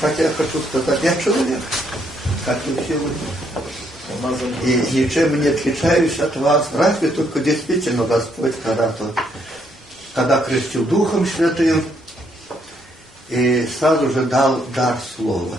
хотя хочу сказать, я человек, как и все вы. И ничем не отличаюсь от вас, разве только действительно Господь когда-то, когда крестил Духом Святым, и сразу же дал дар слова.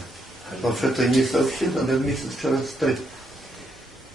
Это не сообщил, надо месяц через три.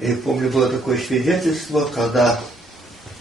И помню, было такое свидетельство, когда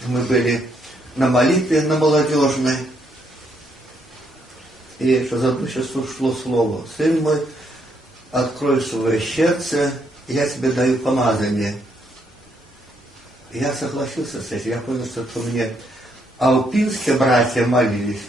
мы были на молитве на молодежной, и что за одну часу шло слово. Сын мой, открой свое сердце, я тебе даю помазание. Я согласился с этим. Я понял, что это мне алпинские братья молились.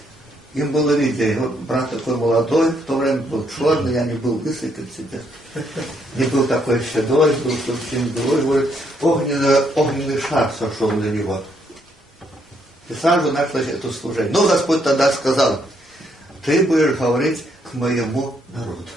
Им было видно, вот брат такой молодой, в то время был черный, я не был высокий себе. Не был такой седой, был совсем другой. Говорит, огненный, огненный шар сошел на него. И сразу началось это служение. Но Господь тогда сказал, ты будешь говорить к моему народу.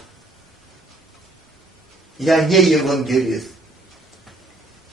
Я не евангелист.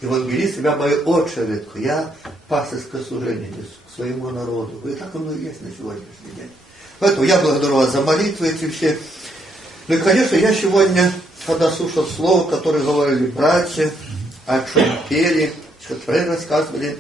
Евангелист я мою очередь. Я пасторское служение несу к своему народу. И так оно и есть на сегодняшний день. Поэтому я благодарю вас за молитвы эти все. Ну и, конечно, я сегодня, когда слушал слово, которое говорили братья, о чем пели, стихотворение рассказывали,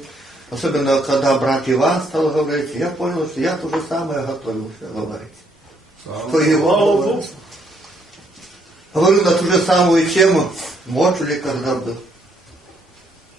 особенно когда брат Иван стал говорить, я понял, что я то же самое готовился говорить. По его Говорю на ту же самую тему, мочу ли когда был.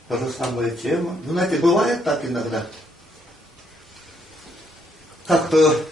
Та же самая тема. Ну, знаете, бывает так иногда. Как-то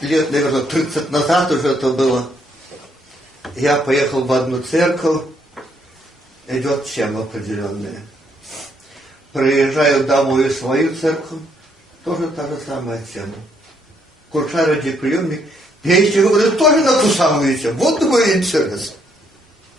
лет, наверное, 30 назад уже это было. Я поехал в одну церковь, идет тема определенная. Приезжаю домой в свою церковь, тоже та же самая тема. Курша ради приемник, пейте, говорят, тоже на ту самую тему. Вот мой интерес.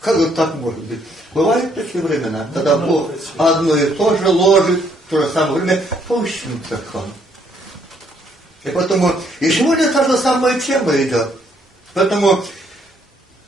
Как вот так может быть? Бывают такие времена, когда Бог одно и то же ложит в то же самое время по общим. И поэтому, и сегодня та же самая тема идет. Поэтому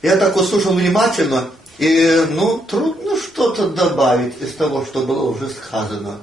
я так услышал внимательно, и, ну, трудно что-то добавить из того, что было уже сказано.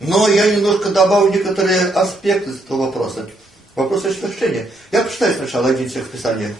Но я немножко добавлю некоторые аспекты этого вопроса. Вопрос освящения. Я прочитаю сначала один стих Писания.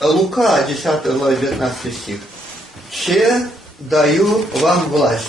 Лука, 10 глава, 19 стих. «Че даю вам власть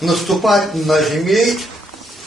наступать на змей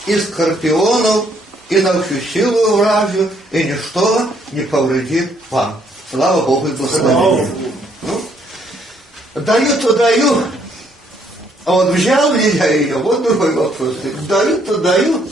и скорпионов, и на всю силу вражью, и ничто не повредит вам. Слава Богу и благословение. Ну, даю, то даю. А вот взял ли я ее? Вот другой вопрос. Даю, то даю.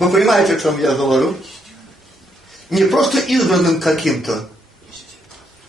Вы понимаете, о чем я говорю? Не просто избранным каким-то.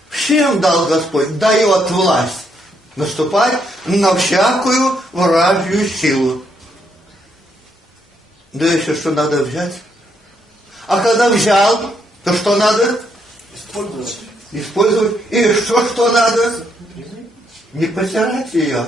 Всем дал Господь, дает власть наступать на всякую вражью силу. Да еще что надо взять? А когда взял, то что надо? Использовать. Использовать. И еще что надо? Не потирать ее.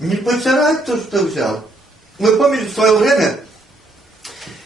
Не потирать то, что взял. Вы помните в свое время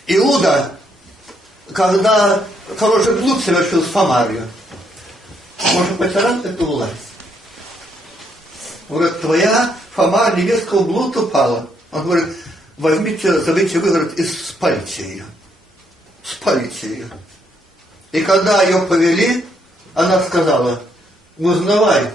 Иуда, когда хороший блуд совершил с Фомарью, может потирать эту власть. Говорит, твоя Фомар невестка в блуд упала. Он говорит, возьмите, зовите выгород и спалите ее. Спалите ее. И когда ее повели, она сказала, узнавай,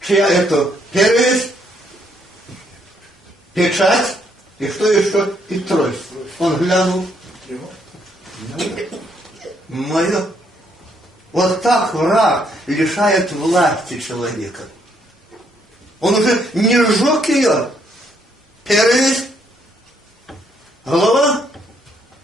чья это перевесь, печать, и что еще, и трость. Он глянул. Мое. Вот так враг лишает власти человека. Он уже не сжег ее. Перевесь, Голова,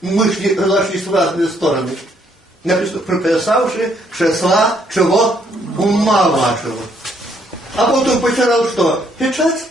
мысли разошлись в разные стороны. Написано, прописавши шесла чего? Ума вашего. А потом потерял что? Печать?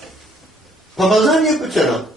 Помазание потерял.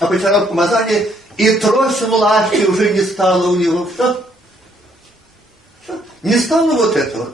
А потерял помазание, и трость власти уже не стало у него. Все. Не стало вот этого.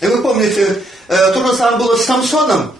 И вы помните, э, то же самое было с Самсоном.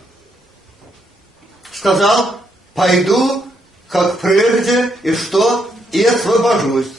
Сказал, пойду как прежде, и что? И освобожусь.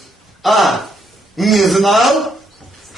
А не знал,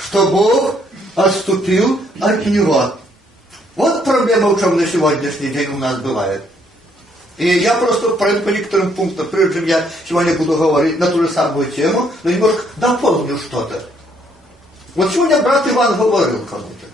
что Бог отступил от него. Вот проблема, в чем на сегодняшний день у нас бывает. И я просто пройду по некоторым пунктам, прежде чем я сегодня буду говорить на ту же самую тему, но немножко дополню что-то. Вот сегодня брат Иван говорил кому-то.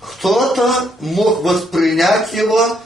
Кто-то мог воспринять его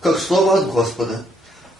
как слово от Господа,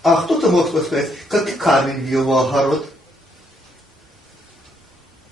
а кто-то мог воспринять как камень в его огород.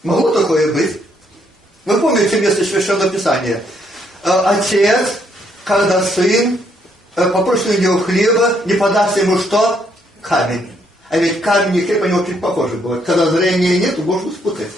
Могло такое быть? Вы помните место Священного Писания? Отец, когда сын попросит у него хлеба, не подаст ему что? Камень. А ведь камень и хлеб, они очень похожи бывают. Когда зрения нет, можно спутать.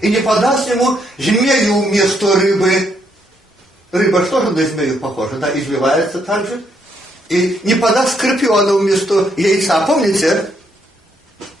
И не подаст ему змею вместо рыбы. Рыба что же на змею похожа? Да, извивается так же. И не подаст скорпиона вместо яйца. Помните?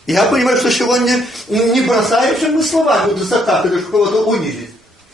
Я понимаю, что сегодня не бросаемся мы словами высока, чтобы кого-то унизить.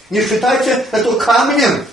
Не считайте это камнем,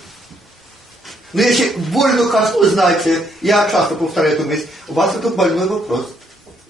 но если больную коснулось, знаете, я часто повторяю эту мысль, у вас это больной вопрос.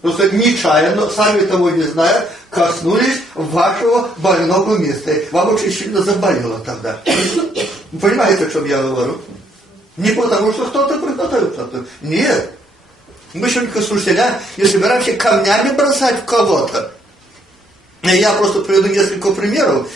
Просто нечаянно, сами того не зная, коснулись вашего больного места. Вам очень сильно заболело тогда. Вы понимаете, о чем я говорю? Не потому, что кто-то приготовил что-то. Нет. Мы сегодня слушателя не собираемся камнями бросать в кого-то. Я просто приведу несколько примеров.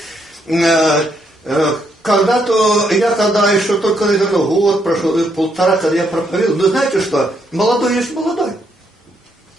Когда-то, я когда еще только, наверное, год прошел, полтора, когда я проповедовал, ну знаете что, молодой есть молодой.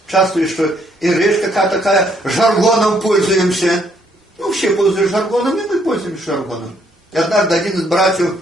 Часто что и речь какая такая, жаргоном пользуемся. Ну, все пользуются жаргоном, и мы пользуемся жаргоном. И однажды один из братьев,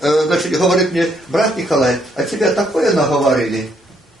э, значит, говорит мне, брат Николай, а тебя такое наговорили?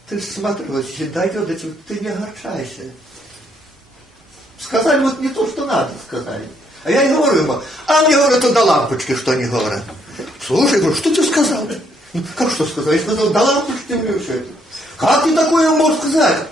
Ты смотри, вот дойдет до тебя, ты не огорчайся. Сказали вот не то, что надо сказать. А я и говорю ему, а мне говорят, это до лампочки, что они говорят. Слушай, говорю, что ты сказал? Ну, как что сказал? Я сказал, до лампочки мне все это. Как ты такое мог сказать?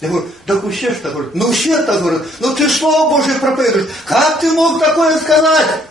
Я говорю, да вообще что, говорю, ну все так говорят, ну ты Слово Божие проповедуешь, как ты мог такое сказать?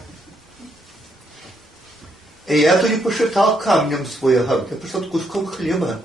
И я то не посчитал камнем свой огород, я посчитал куском хлеба.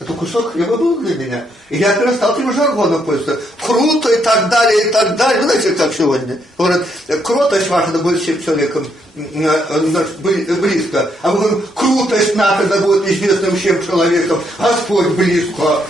Это кусок хлеба был для меня. И я перестал этим жаргоном пользоваться. Круто и так далее, и так далее. Вы знаете, как сегодня? Говорят, кротость ваша, будет с человеком близко. А мы говорим, крутость наша, да будет известным всем человеком. Господь близко.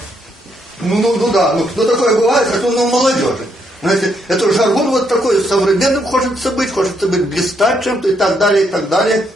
Ну, ну, ну да, ну, ну такое бывает, это ну, молодежи. Знаете, это жаргон вот такой современным хочется быть, хочется быть блистать чем-то и так далее, и так далее.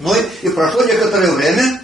Ну и, и прошло некоторое время,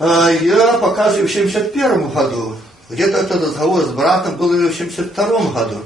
я показываю в 71 году. Где-то этот разговор с братом был в 72 году.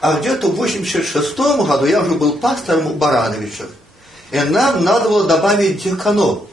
А где-то в 86 году я уже был пастором у Барановича. И нам надо было добавить деканов.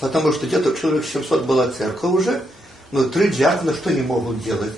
Потому что где-то человек 700 была церковь уже. Но три диакона что не могут делать?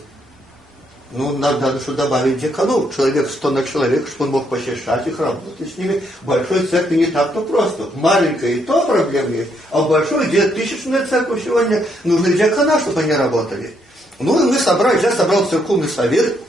Ну, надо, надо что добавить деканов, человек 100 на человек, чтобы он мог посещать их, работать с ними. В большой церкви не так-то просто. Маленькая и то проблем есть, а в большой, где тысячная церковь сегодня, нужны декана, чтобы они работали. Ну, и мы собрали, я собрал церковный совет.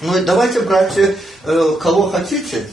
Ну, и давайте, братья, э, кого хотите,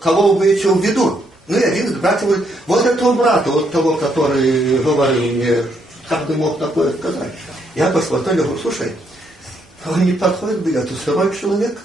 кого вы имеете в виду. Ну, и один из братьев говорит, вот этого брата, вот того, который говорил мне, как ты мог такое сказать. Я посмотрел, говорю, слушай, он не подходит быть, это сырой человек.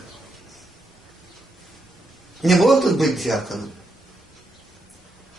Не может быть диаконом.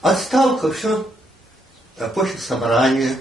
Отставка, все. А после собрания,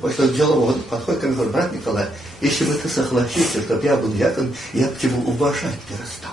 после делового подходит ко мне говорит, брат Николай, если бы ты согласишься, чтобы я был диакон, я бы тебя уважать перестал.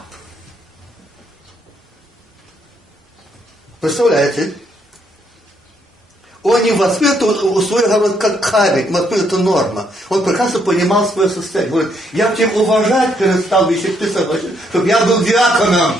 Представляете? Он не воспитывал свой говорит, как камень, воспитывал это норма. Он прекрасно понимал свое состояние. Говорит, я тебя уважать перестал, если ты согласен, чтобы я был диаконом.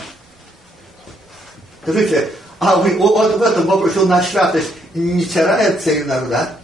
Скажите, а вы, вот в этом вопросе у нас святость не теряется иногда?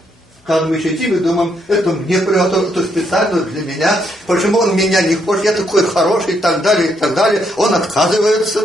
Когда мы сидим и думаем, это мне приготовил, это специально для меня, почему он меня не хочет, я такой хороший и так далее, и так далее. Он отказывается.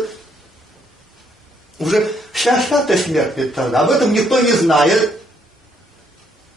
Уже вся святость меркнет тогда. Об этом никто не знает.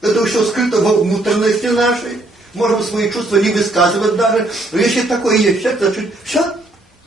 Это все скрыто во внутренности нашей. Можем свои чувства не высказывать даже. Но если такое есть, значит, все.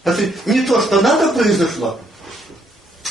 Значит, не то, что надо, произошло.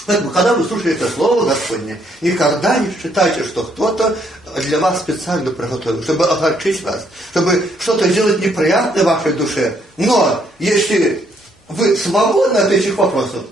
Поэтому, когда вы слушаете Слово Господне, никогда не считайте, что кто-то для вас специально приготовил, чтобы огорчить вас, чтобы что-то сделать неприятное вашей душе. Но если вы свободны от этих вопросов,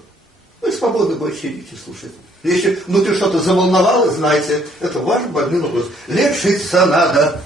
Вы свободны больше идите слушать. Если внутри что-то заволновало, знаете, это ваш больный вопрос. Лечиться надо.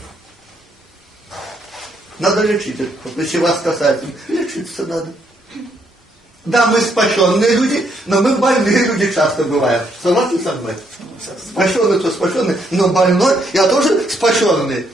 Надо лечить. Если вас касается, лечиться надо. Да, мы спасенные люди, но мы больные люди часто бываем. Согласны со мной? Спасенный, то спасенный, но больной, я тоже спасенный.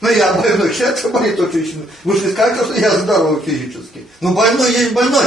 Но я больной, сердце болит очень. Вы же скажете, что я здоровый физически. Но больной есть больной.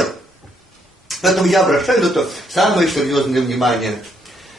Поэтому я обращаю на это самое серьезное внимание.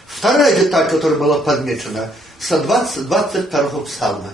Вторая деталь, которая была подмечена, со 20, 22 псалма.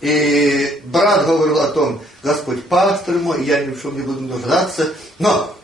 И брат говорил о том, Господь пастор мой, я ни в чем не буду нуждаться. Но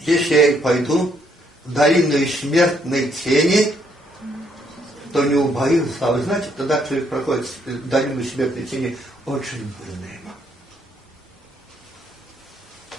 если я пойду в долину смертной тени, то не убоюсь славы. Знаете, тогда человек проходит долину смертной тени, очень больно ему.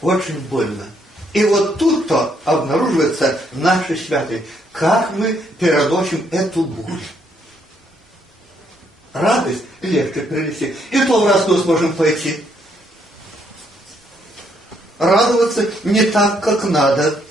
Очень больно. И вот тут-то обнаруживается наши святые. Как мы переносим эту боль радость легче перенести. И то в Ростов сможем пойти. Радоваться не так, как надо.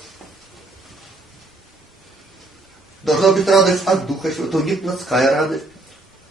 Должна быть радость от Духа Святого, не плотская радость.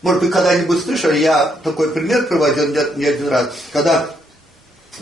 Может быть, когда-нибудь слышали, я такой пример приводил не один раз, когда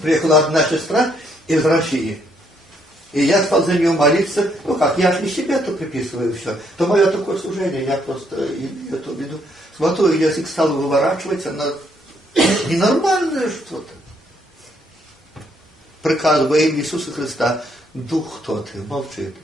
приехала одна сестра из России, и я стал за нее молиться, ну как, я же не себе это приписываю все, то мое такое служение, я просто имею это в виду. Смотрю, язык стал выворачивать, она ненормальное что-то. Приказ во имя Иисуса Христа, Дух кто ты, молчит.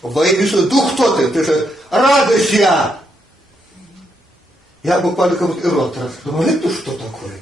Во имя Иисуса, Дух кто ты, пишет, радость я. Я буквально как будто и рот раскрыл. Это что такое?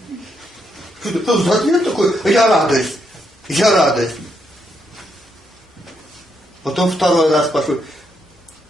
Что это за такой? Я радость. Я радость. Потом второй раз пошел.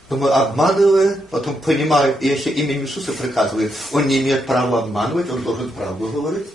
Думаю, обманывая, потом понимаю, если имя Иисуса приказывает, он не имеет права обманывать, он должен правду говорить.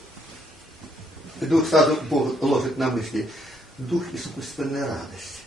И дух сразу Бог ложит на мысли. Дух искусственной радости.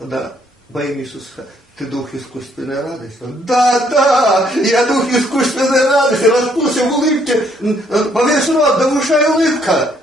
Да, во имя Иисуса, ты дух искусственной радости? Да, да, я дух искусственной радости, распулся в улыбке, во весь рот, до ушей улыбка.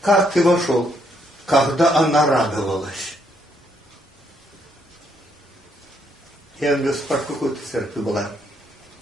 Как ты вошел? Когда она радовалась. Я ее спрашиваю, какой ты церкви была?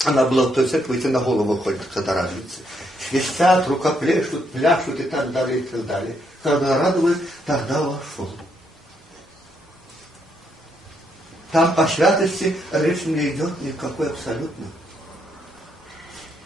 Она была в той церкви, эти на голову ходят, когда радуются. Свистят, рукоплещут, пляшут и так далее, и так далее. Когда она радовалась, тогда вошел. Там о святости речь не идет никакой абсолютно.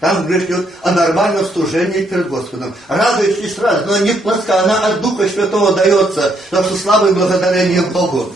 Там речь идет о нормальном служении перед Господом. Радуйтесь сразу, но не плоска, она от Духа Святого дается, за что слава и благодарение Богу.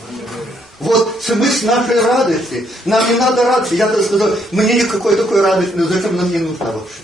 Вот смысл нашей радости. Нам не надо радости. Я тогда сказал, мне никакой такой радости, но зачем нам не нужна вообще?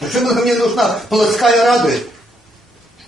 Зачем нам не нужна плотская радость?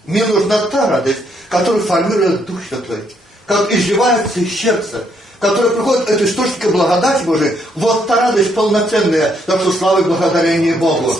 Мне нужна та радость, которую формирует Дух Святой, как изживается из сердца, которая приходит от источника благодати Божией. Вот та радость полноценная, так что слава и благодарение Богу.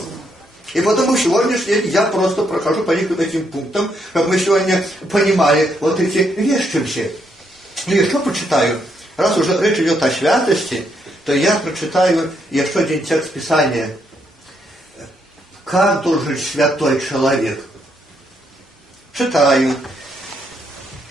И потому сегодняшний день я просто прохожу по этим пунктам, как мы сегодня понимали вот эти вещи. Ну, я что почитаю? Раз уже речь идет о святости, то я прочитаю еще один текст Писания. Как должен святой человек? Читаю.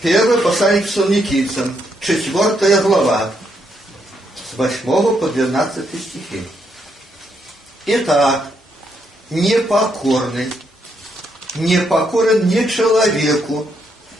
Первое послание к Солоникийцам, четвертая глава, с 8 по 12 стихи. Итак, непокорный, непокорен не человеку,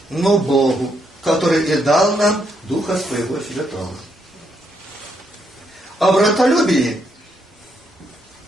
но Богу, который и дал нам Духа Своего Святого. О братолюбии,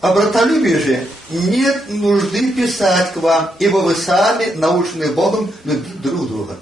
о братолюбии же нет нужды писать к вам, ибо вы сами научены Богом любить друг друга.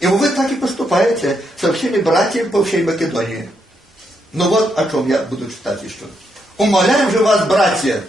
И вы так и поступаете со всеми братьями по всей Македонии. Но вот о чем я буду читать еще. Умоляем же вас, братья,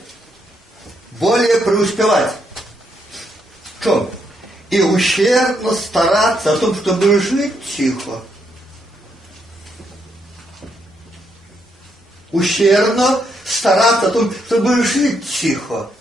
более преуспевать. В чем? и ущербно стараться о том, чтобы жить тихо. Ущербно стараться о том, чтобы жить тихо.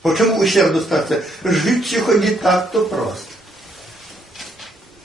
Почему ущербно стараться? Жить тихо не так-то просто.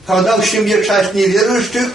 Когда в семье часть неверующих,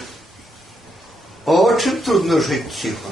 очень трудно жить тихо.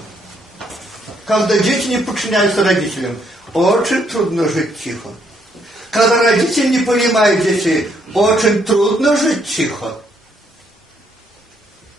Когда дети не подчиняются родителям, очень трудно жить тихо. Когда родитель не понимает детей, очень трудно жить тихо.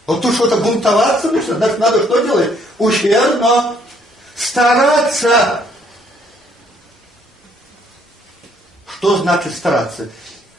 Вот тут что-то бунтоваться нужно, значит, надо что делать? Ущербно стараться. Что значит стараться?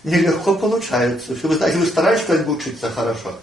Нелегко получается. Вы знаете, вы стараетесь как-нибудь учиться хорошо.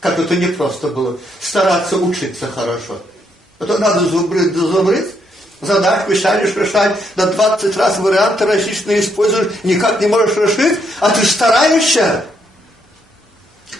Как это не просто было. Стараться учиться хорошо. Это надо зубрить, зубрить, задачку станешь решать, на 20 раз варианты различные используешь, никак не можешь решить, а ты стараешься.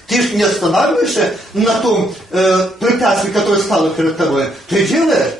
Ты же не останавливаешься на том э, препятствии, которое стало перед тобой. Ты делаешь.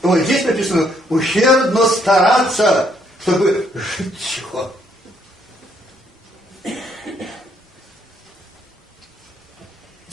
Вот здесь написано, ущербно стараться, чтобы жить тихо.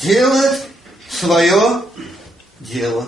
Делать свое дело.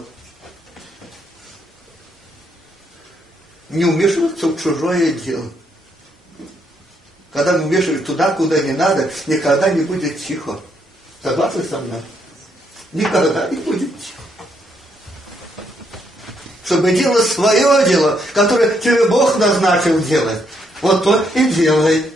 Не вмешиваться в чужое дело. Когда мы вмешиваемся туда, куда не надо, никогда не будет тихо. Согласны со мной? Никогда не будет тихо чтобы делать свое дело, которое тебе Бог назначил делать. Вот то и делай.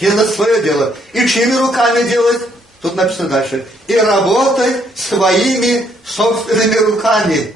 Делать свое дело. И чьими руками делать? Тут написано дальше. И работать своими собственными руками.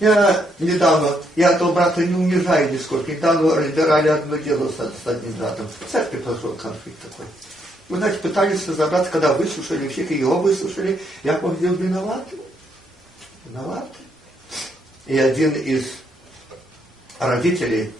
Я недавно, я этого брата не унижаю нисколько. Недавно разбирали одно дело с, с одним братом. В церкви пошел конфликт такой. Вы знаете, пытались разобраться, когда выслушали всех, его выслушали, я понял виноватый. Виноватый. И один из родителей,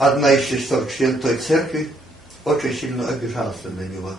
одна из шестер член той церкви, очень сильно обижался на него.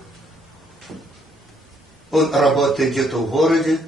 Он работает где-то в городе,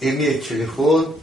имеет телефон,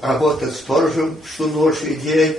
работает сторожем всю ночь и день,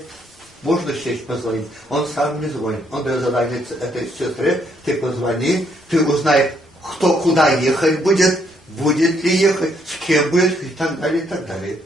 можно сесть позвонить. Он сам не звонит. Он дает задание этой сестре, ты позвони, ты узнай, кто куда ехать будет, будет ли ехать, с кем будет, и так далее, и так далее.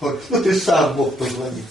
Вот. Ну, ты сам мог позвонить.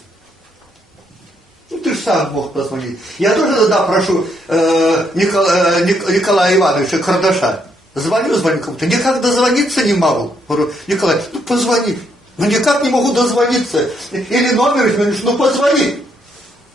Ну, ты сам мог позвонить. Я тоже тогда прошу э, Никола, э, Николая Ивановича Кардаша. Звоню, звоню кому-то. Никак дозвониться не могу. Говорю, Николай, ну позвони. Ну никак не могу дозвониться. Или номер изменишь, ну позвони.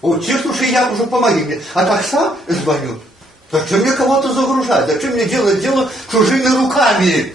Вот, слушай, я уже помоги мне. А так сам звоню. Зачем мне кого-то загружать? Зачем мне делать дело чужими руками?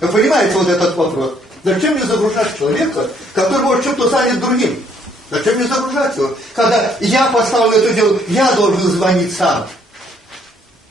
Вы понимаете вот этот вопрос? Зачем мне загружать человека, который может чем-то занят другим? Зачем мне загружать его? Когда я поставлю это дело, я должен звонить сам.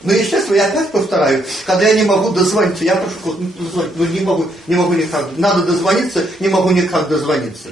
Но, естественно, я опять повторяю, когда я не могу дозвониться, я прошу, ну, ну не могу, не могу никак, надо дозвониться, не могу никак дозвониться.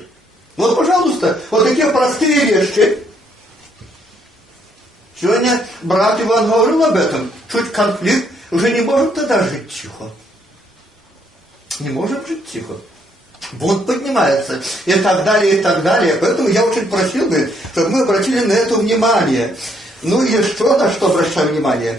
Вот, пожалуйста, вот такие простые вещи, Сегодня брат Иван говорил об этом. Чуть конфликт, уже не можем тогда жить тихо. Не можем жить тихо. Бунт поднимается. И так далее, и так далее. Поэтому я очень просил бы, чтобы мы обратили на это внимание. Ну и что на что обращаем внимание?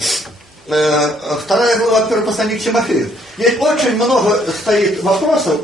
Э, вторая глава послания к Тимофею. Здесь очень много стоит вопросов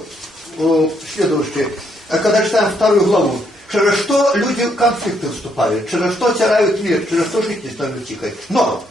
следующих, когда читаем вторую главу через что люди в конфликты вступают, через что теряют мир, через что жить не становится тихо. Но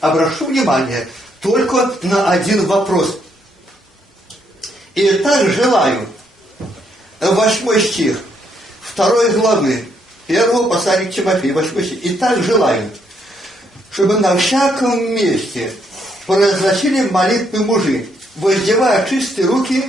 обращу внимание только на один вопрос. И так желаю, восьмой стих, второй главы, первого послания к Тимофею, восьмой стих. И так желаю, чтобы на всяком месте произносили молитвы мужи, воздевая чистые руки,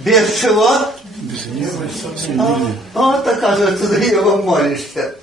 без чего без гнева а, вот, оказывается, с гневом молишься.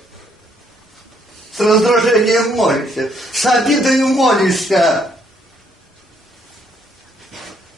С раздражением молишься. С обидой молишься.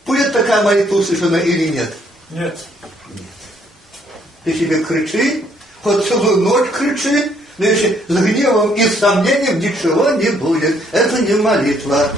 Будет такая молитва услышана или нет? Нет. Нет. Ты себе кричи, хоть целую ночь кричи, но если с гневом и сомнением ничего не будет. Это не молитва.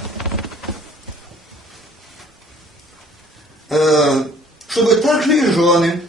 Э, чтобы также и жены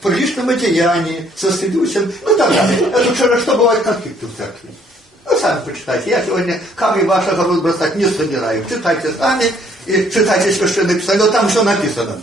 в приличном одеянии, со стыдусем, ну так далее. Это вчера что бывает конфликты в церкви. Ну, сами почитайте. Я сегодня камни ваших огород бросать не собираю. Читайте сами и читайте священное писание, но там все написано.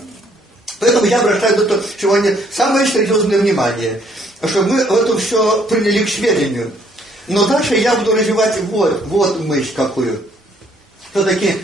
Поэтому я обращаю на то сегодня самое серьезное внимание, чтобы мы это все приняли к сведению. Но дальше я буду развивать вот, вот мысль какую. Все-таки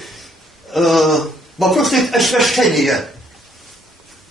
э, вопрос освящения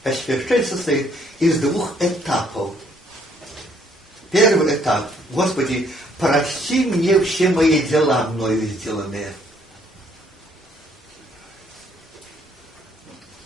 Освящение состоит из двух этапов. Первый этап. Господи, прости мне все мои дела мною сделанные.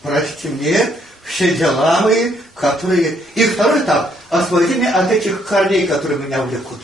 Прости мне все дела мои, которые... И второй этап. Освободи от этих корней, которые меня увлекут.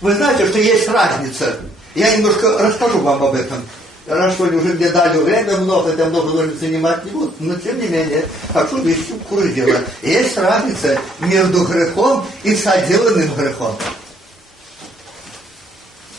Вы знаете, что есть разница. Я немножко расскажу вам об этом. Раз что уже мне дали время много, я много времени занимать не буду, но тем не менее хочу вести в курс дела. Есть разница между грехом и соделанным грехом.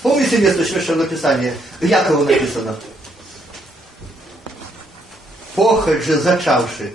Помните место Священного Писания? Якова написано. Похоть же зачавший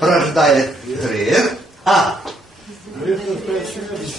рождает грех, а,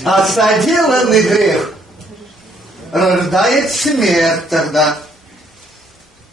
а соделанный грех рождает смерть тогда.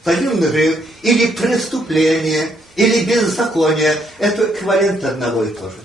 Соделанный грех или преступление, или беззаконие, это эквивалент одного и того же.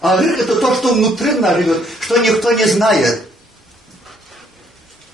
А грех это то, что внутри нас живет, что никто не знает.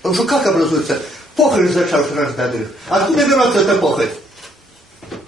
Потому что как образуется? Похоть зачавший рождает грех. Откуда берется эта похоть?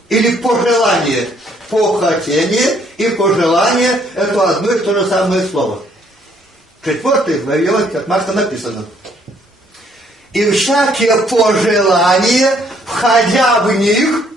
Или пожелание? Похотение и пожелание – это одно и то же самое слово. Четвертый главе от Марка написано. И всякие пожелания, входя в них,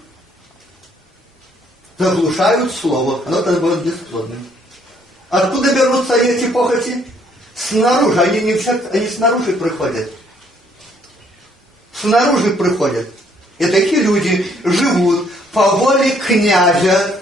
заглушают слово. Оно тогда будет бесплодным. Откуда берутся эти похоти? Снаружи. Они не всяк, они снаружи приходят. Снаружи приходят. И такие люди живут по воле князя,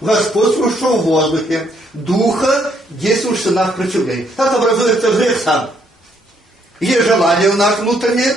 господствующего в воздухе, духа, действующего на противление. Так образуется грех сам. Есть желание у нас внутреннее,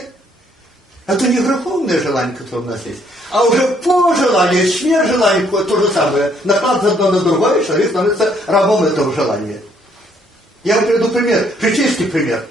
это не греховное желание, которое у нас есть, а уже по желанию, сверх желания, то же самое, накладывается одно на другое, человек становится рабом этого желания. Я вам приведу пример, житейский пример.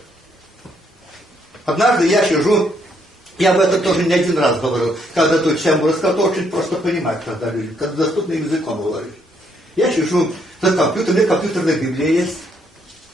Однажды я сижу я об этом тоже не один раз говорил, когда тут тему рассказал, очень просто понимать, когда люди, когда доступным языком говоришь. Я сижу за компьютером, у меня компьютерная Библия есть,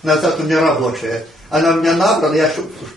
назад у меня рабочая. Она у меня набрана, я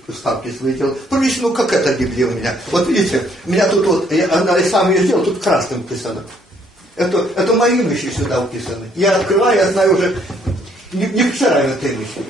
ставки свои делал. Помните, ну как эта Библия у меня? Вот видите, у меня тут вот, я, она и сам ее сделал, тут красным написано. Это, это мои мысли сюда уписаны. Я открываю, я знаю уже, не, не вчера этой мысли.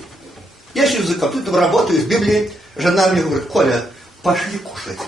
Я сижу за компьютером, работаю с Библией, жена мне говорит, Коля, пошли кушать.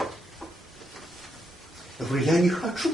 Я говорю, я не хочу.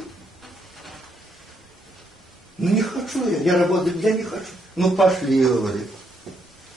Ну не хочу я, я работаю, я не хочу. Ну пошли, говорит.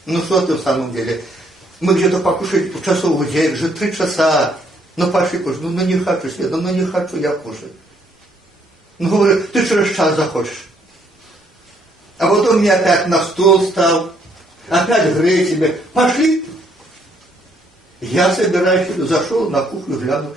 Ну что ты в самом деле? Мы где-то покушали часов в 9, уже три часа. Ну пошли кушать. Ну, ну не хочу, Света, ну не хочу я кушать. Ну говорю, ты через час захочешь. А потом мне опять на стол стал, опять греет тебе. Пошли, я собираюсь, зашел на кухню, глянул,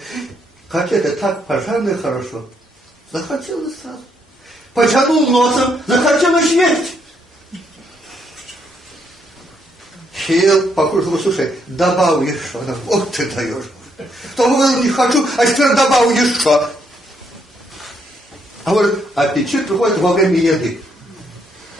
как это так пожарное хорошо. Захотелось сразу. Потянул носом, захотелось есть. Сел, покушал, слушай, добавь еще. Она, вот ты даешь. То говорил, не хочу, а теперь добавь еще. А говорит, аппетит приходит во время еды.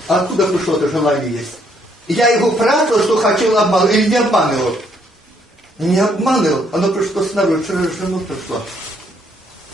Откуда пришло это желание есть? Я его прятал, что хотел обмануть, или не обманывал не обманывал, оно пришло снаружи, через жену пришло.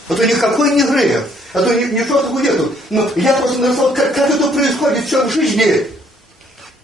Это никакой не грех, это ни, ничего такого нету. Но я просто нарисовал, как, как это происходит все в жизни.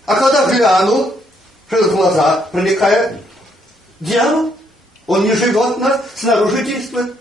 А когда глянул, через глаза проникая, дьявол, он не живет нас, снаружи действует.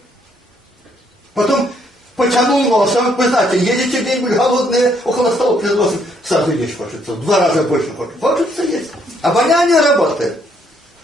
Потом потянул носом, вы знаете, едете где-нибудь голодные, около стола перед носом, сразу есть хочется, в два раза больше хочется. Хочется есть. Обоняние работает.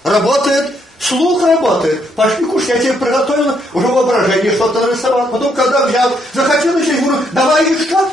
Работает Слух работает. Пошли кушать, я тебе приготовил, уже воображение что-то нарисовал. Потом, когда взял, захотел еще, говорю, давай еще.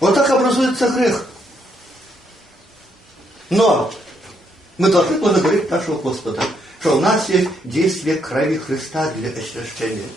Вот так образуется грех. Но мы должны благодарить нашего Господа, что у нас есть действие крови Христа для освящения.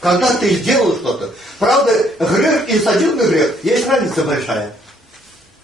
Когда ты сделал что-то, правда, грех и содержанный грех, есть разница большая.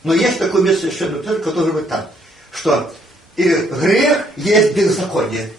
Но есть такое место священного которое вы там что и грех есть беззаконие.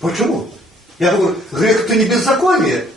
Почему? Я говорю, грех это не беззаконие.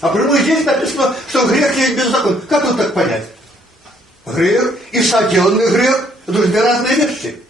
А почему здесь написано, что грех есть беззаконие? Как это так понять? Грех и соделанный грех – это две разные вещи.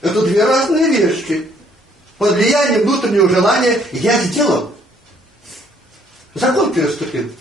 Это две разные вещи. Под влиянием внутреннего желания я сделал. Закон переступил.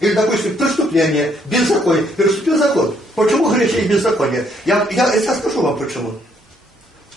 Или, допустим, преступление, беззаконие. Переступил закон. Почему грех есть беззаконие? Я, я, я скажу вам почему.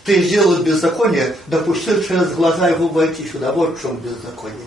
Ты сделал беззаконие, допустил через глаза его войти сюда. Вот в чем беззаконие.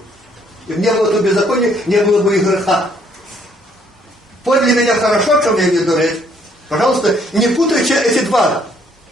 И не было бы беззакония, не было бы и греха. Поняли меня хорошо, чем я имею в Пожалуйста, не путайте эти два.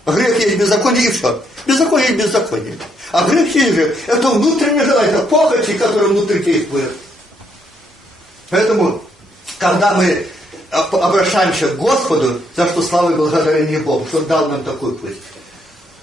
Грех есть беззаконие и все. Беззаконие есть беззаконие. А грех есть грех. Это внутреннее желание, похоти, которые внутри действуют. Поэтому, когда мы обращаемся к Господу, за что слава и благодарение Богу, что Он дал нам такой путь.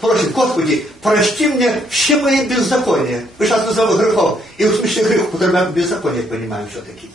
Просит, Господи, прости мне все мои беззакония. Мы сейчас назовем грехом. И в смысле грех употребляем беззаконие, понимаем все-таки.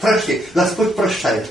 Прости. Господь прощает.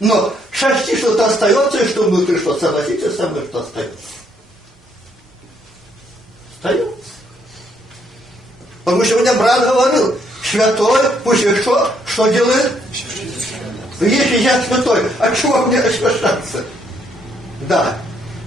Но части что-то остается, и что внутри, что согласитесь со мной, что остается. Остается. Потому что мне брат говорил, святой, пусть что, что делает? Если я святой, а чего мне освящаться? Да,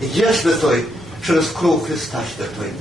я святой, через кровь Христа святой.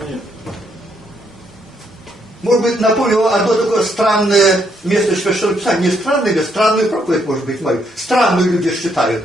Может быть, напомню одно такое странное место Священного Писания. Не странное, а странную проповедь, может быть, мою. Странную люди считают.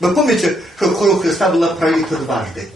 Вы помните, что кровь Христа была пролита дважды?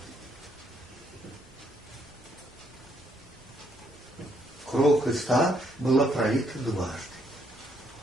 Кровь Христа была пролита дважды.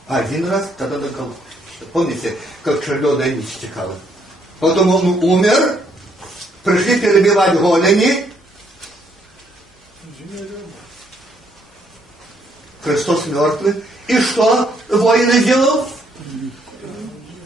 Один раз, когда на Голгофе. Помните, как червленая нить стекала? Потом он умер, пришли перебивать голени. Христос мертвый. И что воины делал?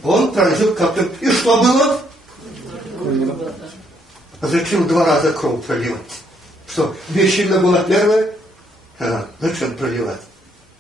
Он пронзил копьем. И что было? Зачем два раза кровь проливать? Что, бессильно было первое? Зачем проливать?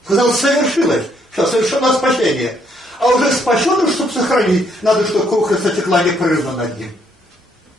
Сказал, совершилось. Что, совершено спасение. А уже спасенным, чтобы сохранить, надо, чтобы кровь Христа текла непрерывно над ним.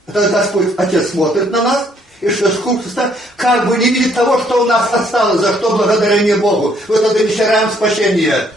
Это Господь Отец смотрит на нас, и что Христа как бы не видит того, что у нас осталось, за что благодарение Богу. В это дочеряем спасение.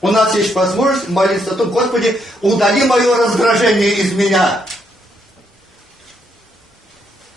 У нас есть возможность молиться о том, Господи, удали мое раздражение из меня.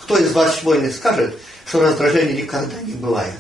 Кто из вас сегодня скажет, что раздражения никогда не бывает?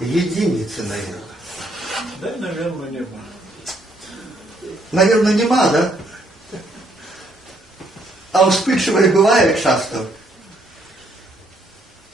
Единицы, наверное. Да, наверное, нема. Наверное, нема, да? А вспыльчивые бывает часто.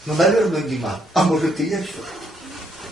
Ну, наверное, нема. А может и есть.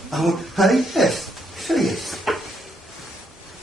А может, а есть. Все есть.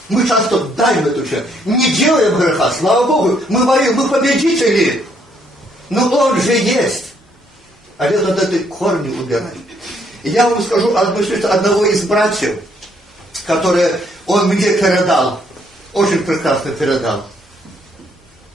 Мы часто даем эту часть. Не делаем греха, слава Богу. Мы говорим, мы победители. Но он же есть. А это надо этой корни убирать. И я вам скажу одну одного из братьев, который он мне передал. Очень прекрасно передал.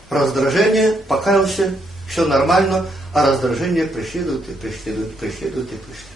Раздражение, покаялся, все нормально, а раздражение преследует и преследует, преследует и преследует.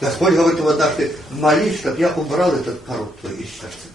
Господь говорит ему однажды, молись, чтобы я убрал этот порог твой из сердца.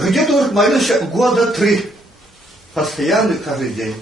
Где-то вот молился года три, постоянно, каждый день.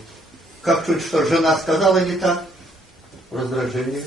Как чуть что жена сказала не так, раздражение.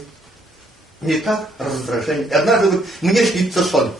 Не так, раздражение. И однажды говорит, мне снится сон.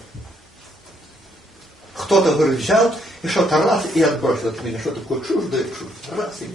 Кто-то, говорит, взял и что-то раз и отбросил от меня, что такое чуждое, чуждое, раз и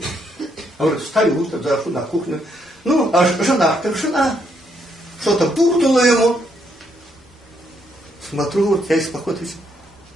А говорит, встаю, утром захожу на кухню. Ну, а жена, так жена. Что-то буркнула ему. Смотрю, вот я из похода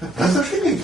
нет.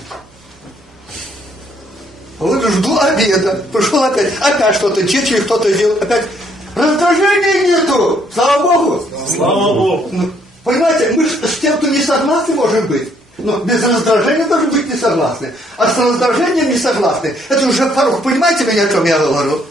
Вот жду обеда. Пришел опять. Опять что-то чечили, кто-то сделал. Опять раздражения нету. Слава Богу. Слава Богу. Ну, понимаете, мы с тем, кто не согласны, можем быть. Но без раздражения должны быть не согласны. А с раздражением не согласны. Это уже порог. Понимаете меня, о чем я говорю?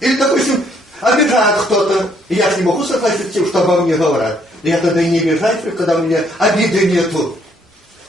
Или, допустим, обижает кто-то. И я не могу согласиться с тем, что обо мне говорят. Я тогда и не обижаюсь, когда у меня обиды нету.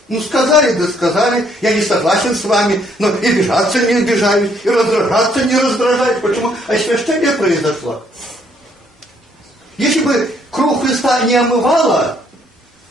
Ну, сказали, да сказали, я не согласен с вами, но и обижаться не обижаюсь, и раздражаться не раздражаюсь. Почему? Освящение произошло. Если бы кровь Христа не омывала,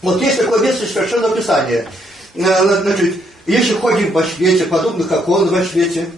вот есть такое место Священного Писания, э, значит, если ходим во свете, подобно как Он во свете,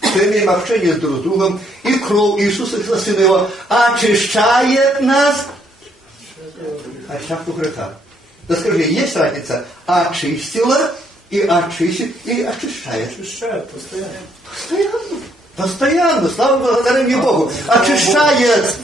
то имеем общение друг с другом, и кровь Иисуса Христа, Сына Его, очищает нас от всякого греха. Да скажи, есть разница? Очистила и очистит, и очищает. Очищает постоянно. Постоянно. Постоянно. Слава благодарению Богу. Очищает.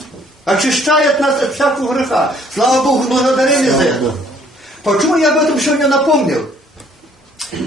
Очищает нас от всякого греха. Слава Богу, благодарение за это. Почему я об этом сегодня напомнил?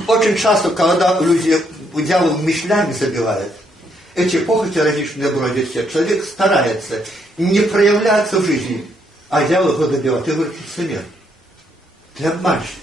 Очень часто, когда люди дьявол мышлями забивает, эти похоти различные бродят все, человек старается не проявляться в жизни, а дьявол его добивает. Ты говоришь, лицемер. Ты обманщик.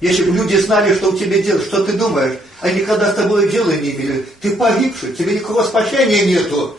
Если бы люди знали, что у тебя делать, что ты думаешь, они никогда с тобой дела не имели, ты погибший, тебе никакого спасения нету.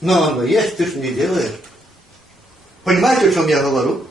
Но оно есть, ты же не делаешь. Понимаете, о чем я говорю?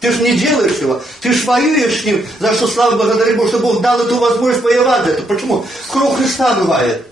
Ты же не делаешь его, ты же воюешь с ним, за что слава благодаря Богу, что Бог дал эту возможность воевать это. Почему? Кровь Христа бывает.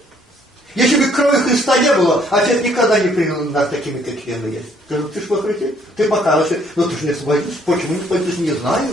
Если бы крови Христа не было, Отец никогда не принял нас такими, какие мы есть. Скажу, ты же во Христе, ты покаялся, но ты же не освободился. Почему не освободился, не знаю.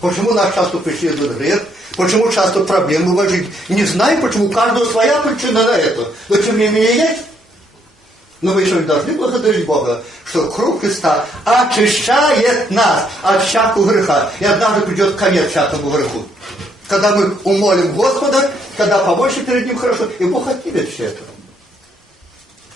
Почему нас часто преследует грех? Почему часто проблемы в? Не знаю, почему. У каждого своя причина на это. Но тем не менее есть. Но мы еще должны благодарить Бога, что кровь Христа очищает нас от всякого греха. И однажды придет конец всякому греху. Когда мы умолим Господа, когда побольше перед Ним хорошо, и Бог отнимет все это.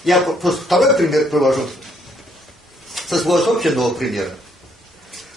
Я просто второй пример привожу со своего собственного примера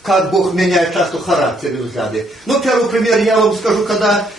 как Бог меняет часто характер и взгляды. Ну, первый пример я вам скажу, когда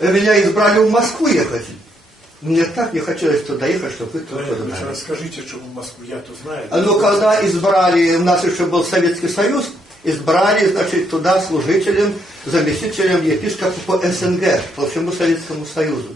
меня избрали в Москву ехать. Мне так не хотелось туда ехать, чтобы вы подали. Расскажите, что в Москву, я-то знаю. Ну, когда избрали, у нас еще был Советский Союз, избрали, значит, туда служителем, заместителем епископа по СНГ, по всему Советскому Союзу.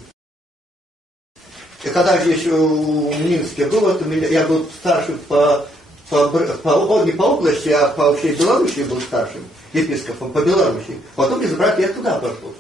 И когда здесь в Минске был, это я был старший по по, по, не по области, а по всей Белоруссии был старшим епископом по Белоруссии. Потом избрать я туда пошел.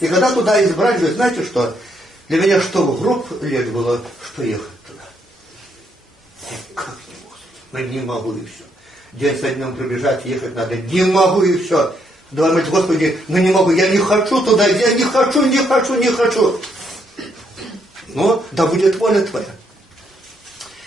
И когда туда избрали, вы знаете что? Для меня что в гроб лет было, что ехать туда. Как не могу. Не могу и все. День за днем пробежать, ехать надо. Не могу и все. Думать, Господи, ну не могу, я не хочу туда, я не хочу, не хочу, не хочу. Ну, да будет воля твоя.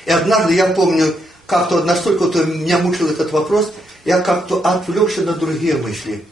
И однажды я помню, как-то настолько -то меня мучил этот вопрос, я как-то отвлекся на другие мысли.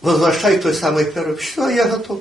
Возвращай той самой первой. Все, я готов.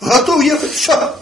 Готов ехать, все.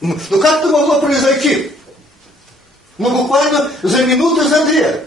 Ну как это могло произойти? Ну буквально за минуту, за две.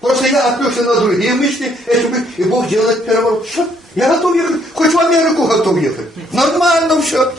Просто я отвлекся на другие мысли, это быть, и Бог делает переворот. Все, я готов ехать, хоть в Америку готов ехать. Нормально все.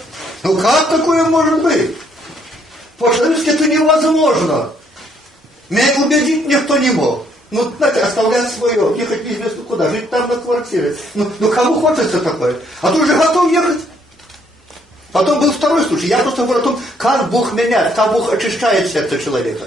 Ну как такое может быть? По-человечески это невозможно. Меня убедить никто не мог. Ну, знаете, оставлять свое, ехать неизвестно куда, жить там на квартире. Ну, ну кому хочется такое? А ты уже готов ехать. Потом был второй случай. Я просто говорю о том, как Бог меняет, как Бог очищает сердце человека.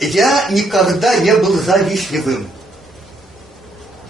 Я никогда не был завистливым.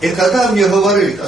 И когда мне говорили,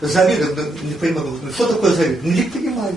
завидовать, не понимаю, ну, что такое завидовать? Ну, не понимаю.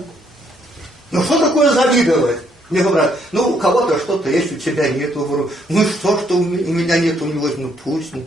Ну, что такое завидовать? Мне говорят, ну, у кого-то что-то есть, у тебя нету. Говорю, ну что, что у меня нет, у него, ну пусть. Ну,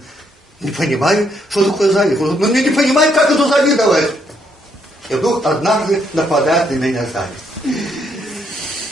не понимаю, что такое. Говорю, ну, не понимаю, как это завидовать. И вдруг однажды нападает на меня зависть.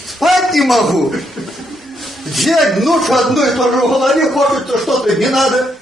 Спать не могу. День, ночь одно и то же в голове, хочется что-то, не надо.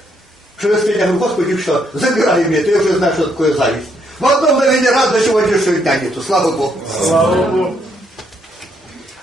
Через три дня Господи, что, забирай меня, ты уже знаешь, что такое зависть. В одно мгновение раз до сегодняшнего дня нету, слава Богу. Слава Богу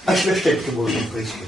освящение Божьим происходит.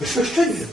Освящение.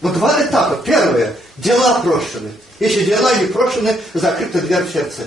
Но два этапа. Первое. Дела прощены. Если дела не прощены, закрыта дверь в сердце.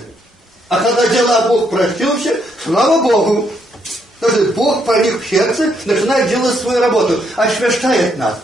А когда дела Бог простил все, слава Богу. Значит, Бог проник в сердце, начинает делать свою работу, освящает нас.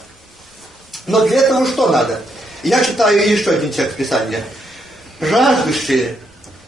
Но для этого что надо? Я читаю еще один текст Писания. Жаждущие,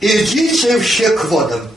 идите все к водам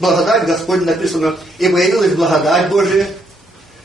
благодать Господь написано, ибо явилась благодать Божия,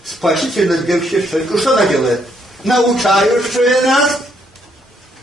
спасительность для всех. Что она делает? Научающая нас,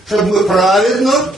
чтобы мы праведно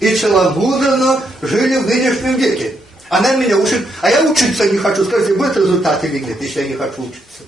и целомудренно жили в нынешнем веке. Она меня учит, а я учиться не хочу. Скажите, будет результат или нет, если я не хочу учиться?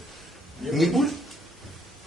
Нет. Не будет?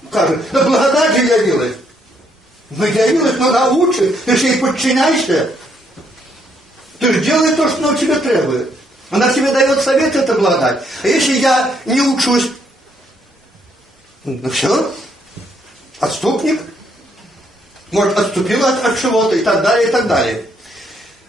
Скажет, да благодать же явилась. Но явилась, но она учит, ты же ей подчиняйся. Ты же делай то, что она у тебя требует. Она тебе дает совет это благодать. А если я не учусь, ну все, отступник, Может, отступила от, от чего-то и так далее, и так далее.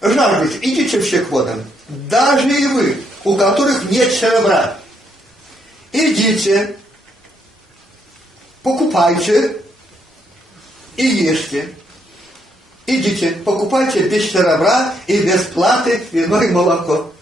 Жаждущие, идите все к водам. Даже и вы, у которых нет серебра. Идите, покупайте и ешьте. Идите, покупайте без серебра и без платы вино и молоко.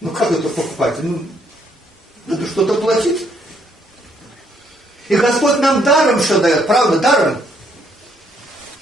Ну как это покупать? Ну, надо что-то платить. И Господь нам даром все дает, правда, даром.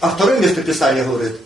А второе место Писания говорит.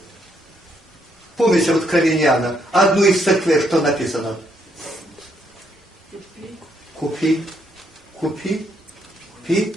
Помните вот Откровениана, одну из церквей, что написано? Купи, купи, купи.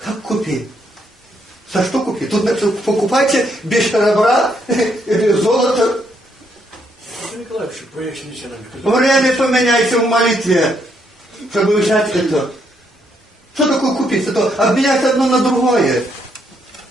Как купи? За что купи? Тут написано, покупайте без серебра или нам. Время поменяйте в молитве, чтобы взять это. Что такое купить? Это обменять одно на другое.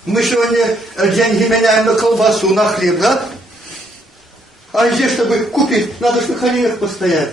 Мы сегодня деньги меняем на колбасу, на хлеб, да? А здесь, чтобы купить, надо же на коленях постоять.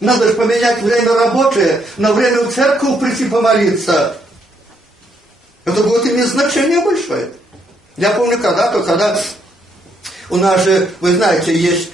Надо же поменять время рабочее на время в церковь прийти помолиться. Это будет иметь значение большое. Я помню когда-то, когда у нас же, вы знаете, есть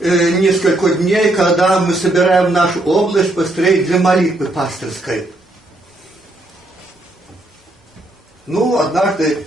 э, несколько дней, когда мы собираем нашу область построить для молитвы пасторской. Ну, однажды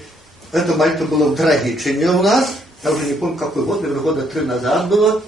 эта молитва была в Драгичине у нас, я уже не помню, какой год, наверное, года три назад было.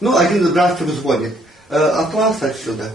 Ну, один из братьев звонит. Э, а класс отсюда.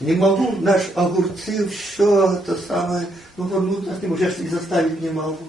Не могу, наш огурцы, все это самое. Ну, ну, нас не уже не заставить не могу.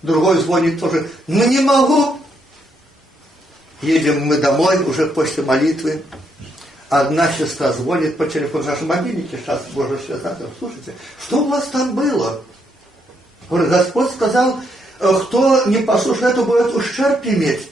Другой звонит тоже. Ну, не могу. Едем мы домой уже после молитвы. Одна сестра звонит по телефону, в нашем мобильнике сейчас можно связаться. Слушайте, что у вас там было? Говорит, Господь сказал, э, кто не послушает, это будет ущерб иметь.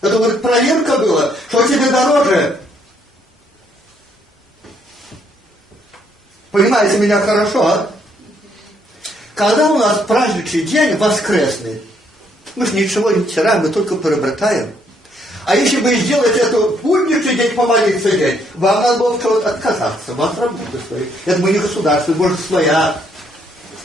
Это, говорит, проверка была, что тебе дороже. Понимаете меня хорошо, а? Когда у нас праздничный день воскресный, мы же ничего не теряем, мы только приобретаем. А если бы сделать эту будничный день, помолиться день, вам надо было чего-то отказаться, вам работа своей. Это мы не государство, может, своя.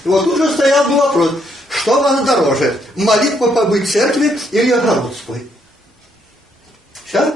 И вот тут же стоял бы вопрос, что вам дороже, молитва побыть в церкви или огород свой? Все?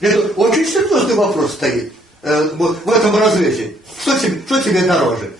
Это очень серьезный вопрос стоит э, вот в этом разрезе. Что тебе, что тебе дороже?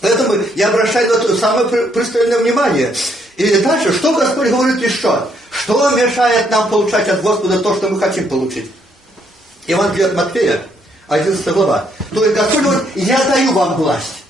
Поэтому я обращаю на то самое пристальное внимание. И дальше, что Господь говорит еще? Что мешает нам получать от Господа то, что мы хотим получить? Евангелие от Матфея, 11 глава. То есть Господь говорит, я даю вам власть.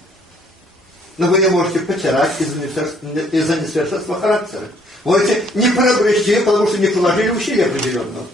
Но вы не можете потерять из-за несовершенства характера. Можете не приобрести, потому что не приложили усилия определенного.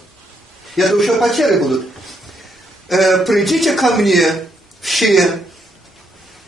Я думаю, что потери будут. Э, придите ко мне все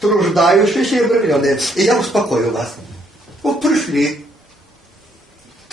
труждающиеся и обремененные, и я успокою вас. Вот пришли,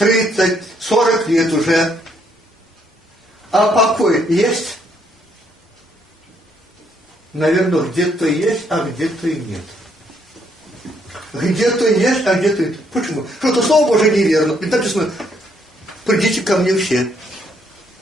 30-40 лет уже, а покой есть? Наверное, где-то есть, а где-то и нет. Где-то есть, а где-то нет. Почему? Что-то Слово Божие неверно. И написано, придите ко мне все,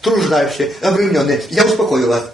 труждающие, обремененные, я успокою вас.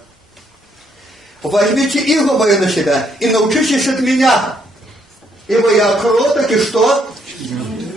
Возьмите иго мое на себя и научитесь от меня. Ибо я кроток и что?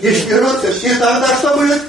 И смиротся. И тогда что будет?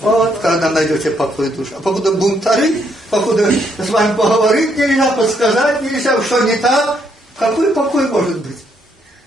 Вот, когда найдете покой души. А покуда бунтарить, покуда с вами поговорить нельзя, подсказать нельзя, что не так, какой покой может быть?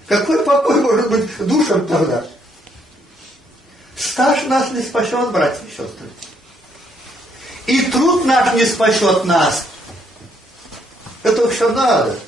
Какой покой может быть душам тогда? Стаж нас не спасет, братья и сестры. И труд наш не спасет нас. Это все надо.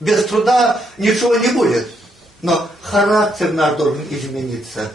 Без труда ничего не будет. Но характер наш должен измениться.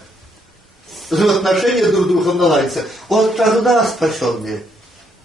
Взаимоотношения друг с другом наладятся. Вот тогда спасенные.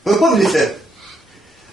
Вы помните?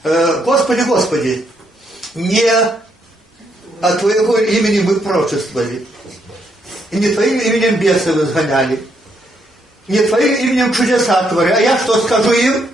Э, Господи, Господи, не от Твоего имени мы прочествовали. И не Твоим именем бесов изгоняли. Не Твоим именем чудеса творили. А я что скажу им?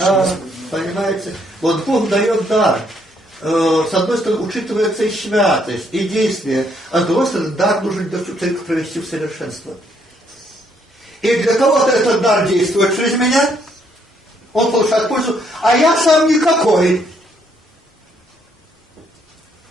А, Понимаете? Вот Бог дает дар. Э, с одной стороны, учитывается и святость, и действие, а с другой стороны, дар нужен для человека провести в совершенство. И для кого-то этот дар действует через меня, он получает пользу, а я сам никакой.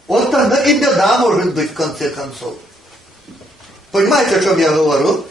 Вот тогда и беда может быть в конце концов. Понимаете, о чем я говорю?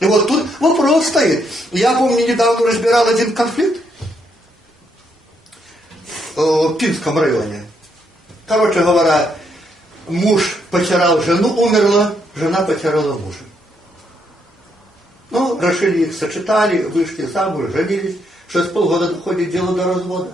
И вот тут вопрос стоит. Я помню, недавно разбирал один конфликт Пинском районе. Короче говоря, муж потерял жену, умерла, жена потеряла мужа. Ну, решили их, сочетали, вышли замуж, женились. Через полгода доходит дело до развода.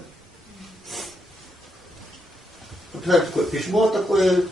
Написали такое письмо такое.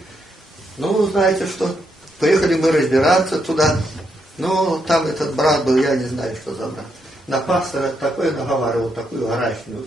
Ну, знаете что, поехали мы разбираться туда. Ну, там этот брат был, я не знаю, что за брат. На пастора такое наговаривал, такую горячную.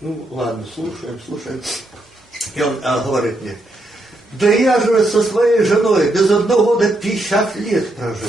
Ну, ладно, слушаем, слушаем. И он а, говорит мне, да я же со своей женой без одного года 50 лет прожил.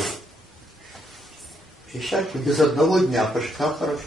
50 без одного дня посчитал хорошо.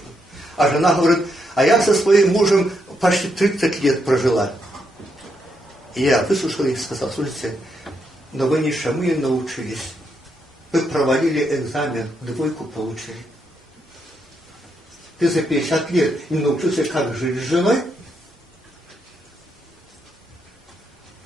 А жена говорит, а я со своим мужем почти 30 лет прожила. И я выслушал и сказал, слушайте, но вы не шамы научились. Вы провалили экзамен, двойку получили. Ты за 50 лет не научился, как жить с женой?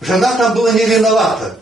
Жена там была не виновата.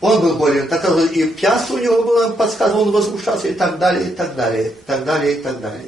Он был болен, так и пьянство у него было, подсказывал, он возмущался и так далее, и так далее, и так далее, и так далее.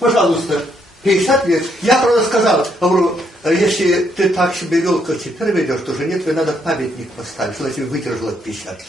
Пожалуйста, 50 лет. Я правда сказал, говорю, если ты так себя вел, как теперь ведешь, то жене твоей надо памятник поставить, что она тебе выдержала 50 лет.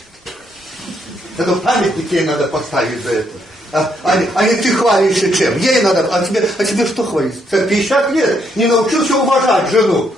Это памятник ей надо поставить за это. А, а, а не ты хвалишься чем? Ей надо, а тебе, а тебе что хвалить? За 50 лет не научился уважать жену.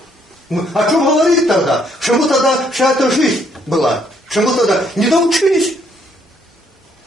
Ну, о чем говорить тогда? Чему тогда вся эта жизнь была? Чему тогда? Не научились.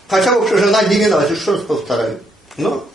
Хотя вообще жена не виновата, что раз повторяю. Но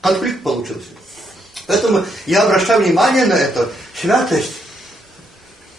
конфликт получился. Поэтому я обращаю внимание на это. Святость.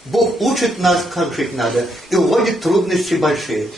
Бог учит нас, как жить надо, и уводит трудности большие.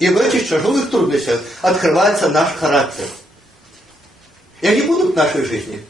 И в этих тяжелых трудностях открывается наш характер. И они будут в нашей жизни.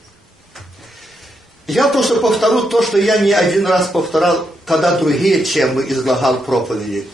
Я просто повторю то, что я не один раз повторял, когда другие темы излагал проповеди.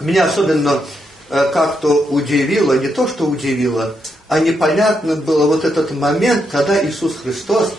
Меня особенно э, как-то удивило, не то, что удивило, а непонятно было вот этот момент, когда Иисус Христос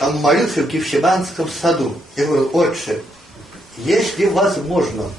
молился в Гефсиманском саду. И говорил, Отче, если возможно,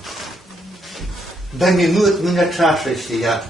доминует меня чаша сия.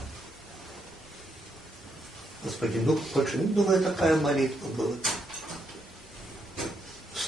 Господи, ну почему, думаю, такая молитва была?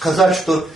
сказать, что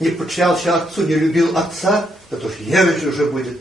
не подчинялся отцу, не любил отца, это уж ересь уже будет.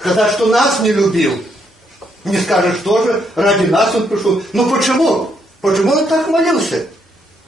Сказать, что нас не любил, не скажешь тоже, ради нас он пришел. Ну почему? Почему он так молился?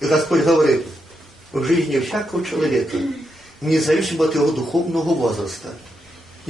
И Господь говорит, в жизни всякого человека, независимо от его духовного возраста,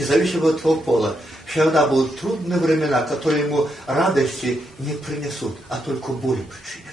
независимо от его пола, всегда будут трудные времена, которые ему радости не принесут, а только боль причинят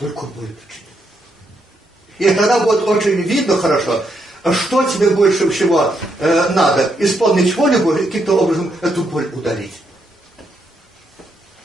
только будет учить. И тогда будет очень видно хорошо, что тебе больше всего э, надо. Исполнить волю каким-то образом эту боль удалить.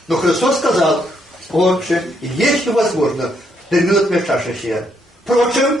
Но Христос сказал, Отче, если возможно, примет мне чаша сия. Впрочем,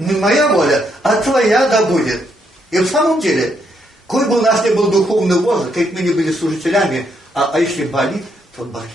не моя воля, а твоя да будет. И в самом деле, какой бы у нас ни был духовный возраст, как мы не были служителями, а, а если болит, то болит.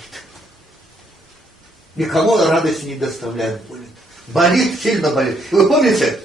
Никому радости не доставляет болит. Болит, сильно болит. И вы помните,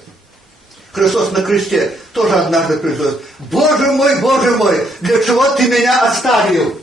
Христос на кресте тоже однажды произнес, Боже мой, Боже мой, для чего ты меня оставил?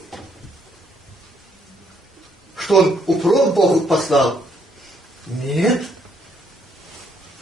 Что он упрок Богу послал? Нет.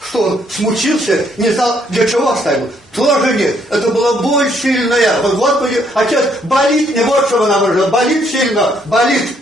Что он смутился, не знал, для чего оставил? Тоже нет. Это была боль сильная. Господи, отец, болит не вот что нам нужно. Болит сильно, болит.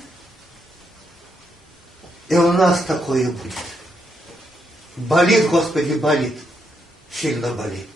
И у нас такое будет. Болит, Господи, болит. Сильно болит.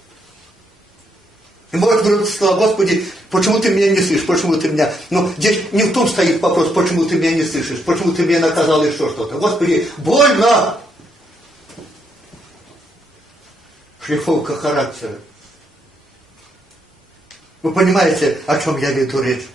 И может быть слова, Господи, почему ты меня не слышишь, почему ты меня... Ну, здесь не в том стоит вопрос, почему ты меня не слышишь, почему ты меня наказал еще что-то. Господи, больно! Шлифовка характера. Вы понимаете, о чем я веду речь?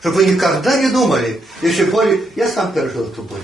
Чтобы вы никогда не думали, если боли, я сам пережил эту боль.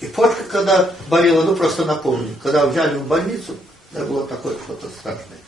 И почка, когда болела, ну просто напомню, когда взяли в больницу, это было такое что-то страшное.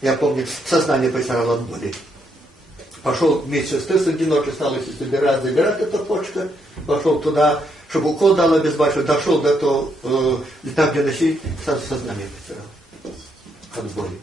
Я помню, сознание потеряло от боли. Пошел с медсестры среди ночи, стал их забирать, забирать эту почку. пошел туда, чтобы укол дал обезбольшивание, дошел до того, э, там, где носили, сознание потерял от боли.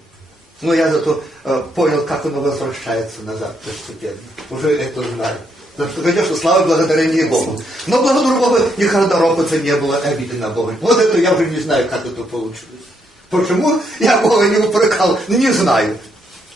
Но я зато э, понял, как оно возвращается назад постепенно. Уже это знаю. Потому что, конечно, слава благодарение Богу. Но благодарю Богу никогда ропота не было обиды на Бога. Вот это я уже не знаю, как это получилось. Почему я Бога не упрекал, не знаю.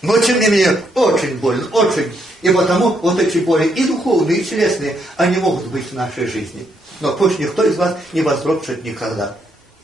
Но, тем не менее, очень больно, очень. И потому вот эти боли и духовные, и телесные, они могут быть в нашей жизни. Но пусть никто из вас не возропшит никогда.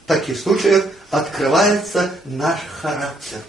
Таких случаях открывается наш характер.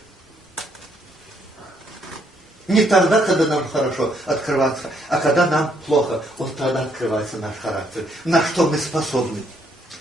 Не тогда, когда нам хорошо открываться, а когда нам плохо. Вот тогда открывается наш характер. На что мы способны.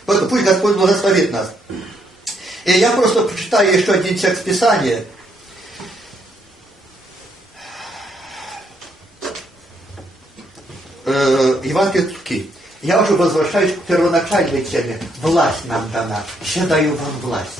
Поэтому пусть Господь благословит нас. И я просто прочитаю еще один текст Писания. Э, Евангелие Луки. Я уже возвращаюсь к первоначальной теме. Власть нам дана. Я даю вам власть.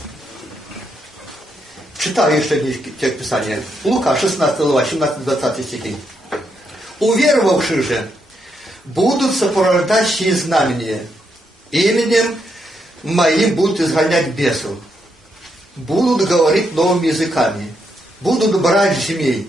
Читаю еще текст Писания. Лука, 16 глава, 17-20 стихи. Уверовавшие же будут сопровождающие знамения. Именем моим будут изгонять бесов. Будут говорить новыми языками. Будут брать змей.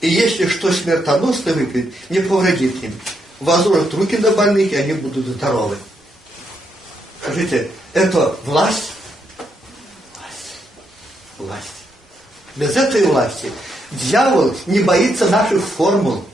И если что смертоносно выпьют, не повредит им. Возложат руки на больных, и они будут здоровы. Скажите, это власть? Власть. Власть. Без этой власти дьявол не боится наших формул.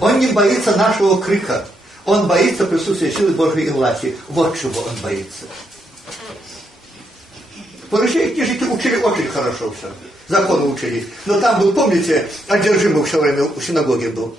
Он не боится нашего крика. Он боится присутствия силы Божьей и власти. Вот чего он боится. Поручей книжники учили очень хорошо все. Законы учили. Но там был, помните, одержимый все время в синагоге был.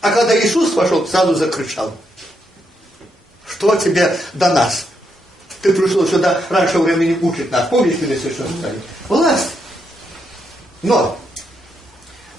А когда Иисус пошел, сразу закричал. Что тебе до нас? Ты пришел сюда раньше времени учить нас. Помнишь, мы совершенно сказали? Власть. Но,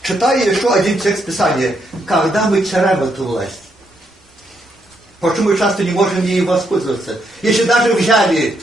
читая еще один текст Писания, когда мы теряем эту власть, почему мы часто не можем ей воспользоваться? Если даже взяли,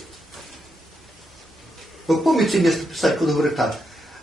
вы помните место Писания, куда говорит так,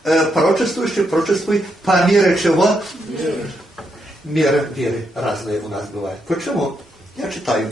э, пророчествующий пророчествует по мере чего? Мера. Мера веры разные у нас бывают. Почему? Я читаю.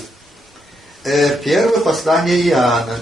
Э, первое послание Иоанна,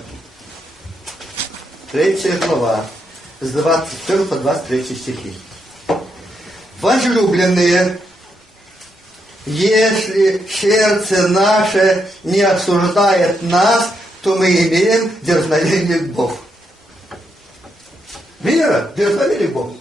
третья глава с 21 по 23 стихи. Возлюбленные, если сердце наше не осуждает нас, то мы имеем дерзновение к Богу. Вера, дерзновение к Богу.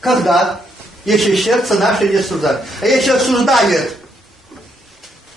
Когда? Если сердце наше не осуждает. А если осуждает,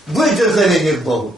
будет дерзновение к Богу?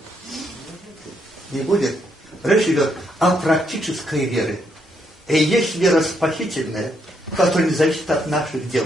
Не будет. Речь идет о практической вере. И есть вера спасительная, которая не зависит от наших дел.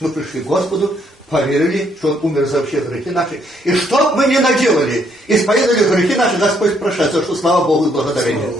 Мы пришли к Господу, поверили, что Он умер за все грехи наши. И что мы не наделали, исповедовали грехи наши, Господь прощает, за что слава Богу и благодарение.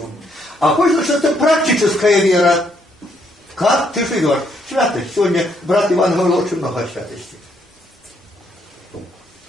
А хочется, что это практическая вера. Как ты живешь? Святость. Сегодня брат Иван говорил очень много о святости.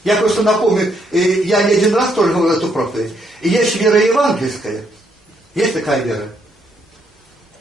Я просто напомню, я не один раз тоже говорил эту проповедь. Есть вера евангельская. Есть такая вера.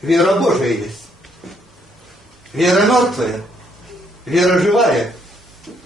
Вера Божия есть. Вера мертвая. Вера живая.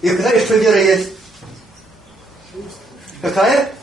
И какая что вера есть? Какая?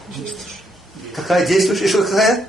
Какая действующая? Что какая?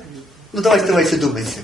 Ну давайте, давайте думайте.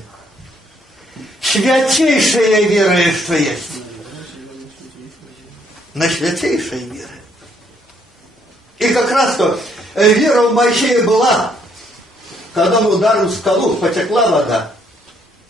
Святейшая вера, что есть. На святейшая вера. И как раз то э, вера у Моисея была, когда он ударил скалу, потекла вода.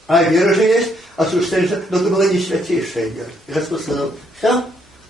А вера же есть, осуществляется, но это была не святейшая вера. И Господь сказал, все,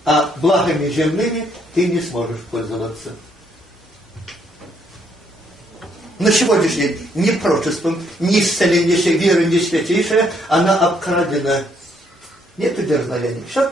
а благами земными ты не сможешь пользоваться. На сегодняшний день ни прочеством, ни исцелением, если вера не святейшая, она обкрадена. Нет дерзновения. Все.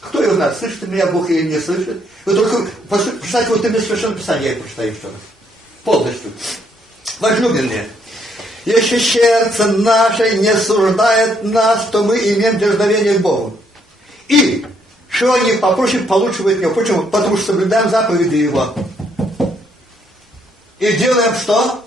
Кто его знает, слышит меня Бог или не слышит? Вы только прочитайте вот это Священное Писание, я прочитаю раз. Полностью. Возлюбленные, если сердце наше не суждает нас, то мы имеем дерзновение к Богу. И что они попросим, получим от Него. Почему? Потому что соблюдаем заповеди Его. И делаем что?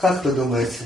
Как вы думаете?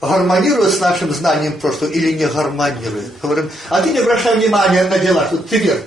Гармонирует с нашим знанием просто или не гармонирует? Говорим, а ты не обращай внимания на дела, что ты вер.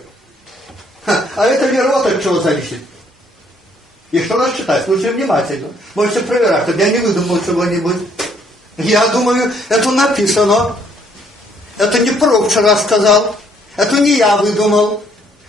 А это вера вот от чего зависит. Еще раз читать, слушай внимательно. Можете проверять, чтобы я не выдумал чего-нибудь. Я думаю, это написано. Это не пророк вчера сказал. Это не я выдумал.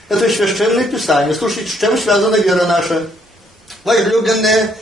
Это священное писание. Слушайте, с чем связана вера наша? Возлюбленные,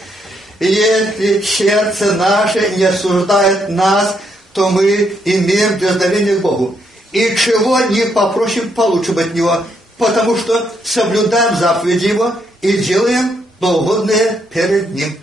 если сердце наше не осуждает нас, то мы имеем дерзновение к Богу. И чего не попросим, получим от Него, потому что соблюдаем заповеди Его и делаем благоугодное перед Ним.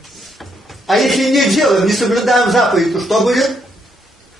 А если не делаем, не соблюдаем заповеди, то что будет?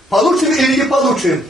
Получим или не получим?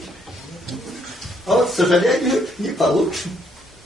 А вот, к сожалению, не получим.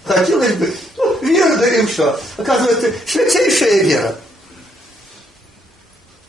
Хотелось бы, ну, вера да и все. Оказывается, святейшая вера.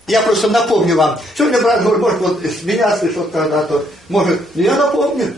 Я просто напомню вам. Сегодня брат может, вот меня слышал когда-то, может, я напомню,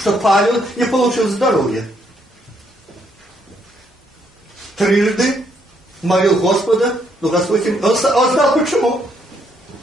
что Павел не получил здоровья. Трижды молил Господа, ну Господь, он, он знал почему.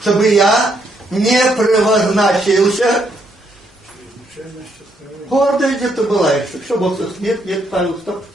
Чтобы я не превозносился. Гордость это была еще. Все, Бог сказал, нет, нет, Павел, стоп.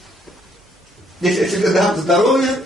Если я тебе дам здоровье,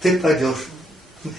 ты пойдешь.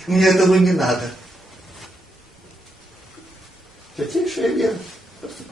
Мне этого не надо. Святейшая вера.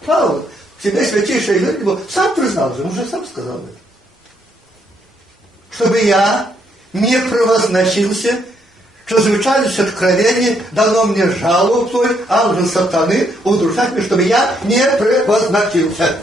Павел, в тебе святейшая вера, сам признал же, он уже сам сказал это. Чтобы я не превозносился, что звучались откровения, дано мне жалобу твой, ангел сатаны, удрушать мне, чтобы я не превозносился.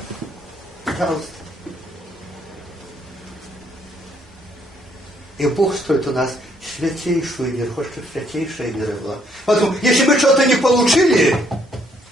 Пожалуйста. И Бог строит у нас святейшую хочет, чтобы святейшая вера была. Поэтому, если мы что-то не получили,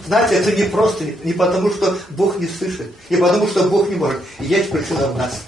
знаете, это не просто, не потому, что Бог не слышит, не потому, что Бог не может. Есть причина в нас.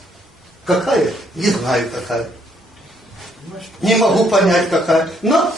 Какая? Не знаю какая. Не могу понять какая. Но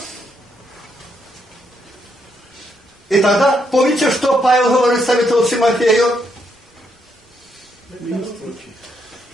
и тогда, помните, что Павел говорит, советовал Тимофею?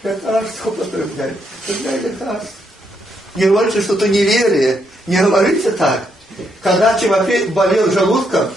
Лекарство употребляй. Употребляй лекарство. Не говорите что-то неверие. Не говорите так. Когда Тимофей болел желудком,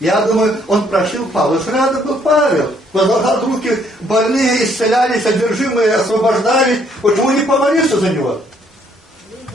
я думаю, он просил Павла. Рядом был Павел. Возлагал руки, больные исцелялись, одержимые освобождались. Почему не помолиться за него?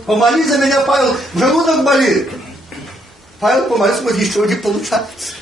Помолись за меня, Павел, желудок болит. Павел помолился, еще не получается.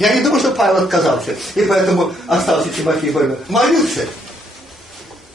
Я не думаю, что Павел отказался, и поэтому остался Тимофей больной. Молился.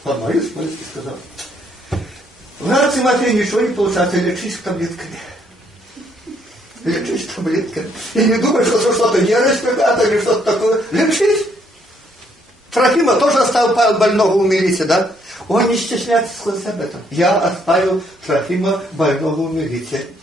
Помолился, молился и сказал, Брат Тимофей, ничего не получается, лечись таблетками. Лечись таблетками. И не думай, что что-то нерость или что-то такое. Лечись. Трофима тоже оставил Павел больного у да? Он не стесняется сказать об этом. Я оставил Трофима больного у.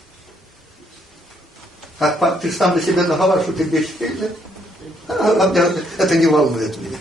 Как ты сам на себя наговариваешь, что ты бессильный? А, а, это не волнует меня.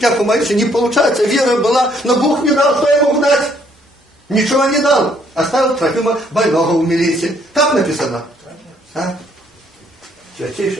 Я помолился, не получается, вера была, но Бог не дал, что я мог дать? Ничего не дал. Оставил Трофима больного у милиции. Там написано. А?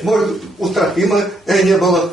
Может, у Трофима э, не было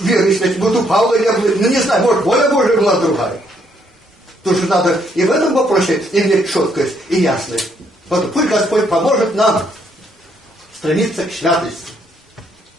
веры, кстати, вот у Павла не было. Ну, не знаю, может, воля Божия была другая. Тут же надо и в этом вопросе иметь четкость и ясность. Вот пусть Господь поможет нам стремиться к святости.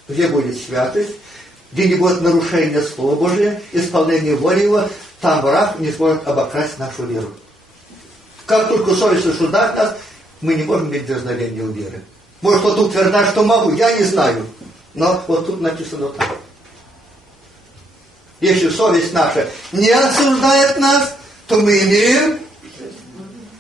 Где будет святость, где не будет нарушения Слова Божия, исполнения воли Его, там враг не сможет обокрасть нашу веру. Как только совесть осуждает нас, мы не можем иметь дерзновения у веры. Может, кто-то утверждает, что могу, я не знаю. Но вот тут написано так. Если совесть наша не осуждает нас, то мы имеем,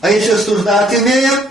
а если осуждать имеем,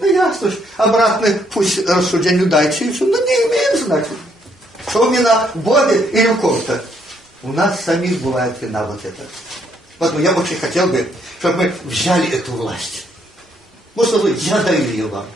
ну ясно, обратно пусть рассуждению дайте, и ну не имеем, значит. Что именно в Боге или в ком-то. У нас самих бывает вина вот это. Поэтому я очень хотел бы, чтобы мы взяли эту власть. Может быть, я даю ее вам.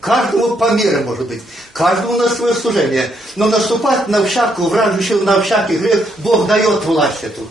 Каждому по мере, может быть. Каждому на свое служение. Но наступать на всякую вражущую, на всякий грех, Бог дает власть эту.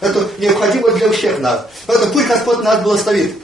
Это необходимо для всех нас. Поэтому пусть Господь нас благословит.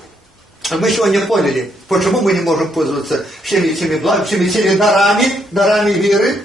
Мы сегодня поняли, почему мы не можем пользоваться всеми этими благами, всеми этими дарами, дарами веры.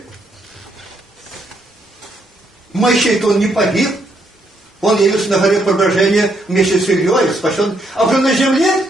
Моисей-то он не погиб. Он явился на горе преображения вместе с Ильей, спасен. А уже на земле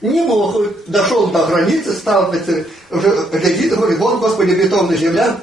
не мог. Дошел до границы, стал, уже глядит, говорит, вот, Господи, бетонная земля,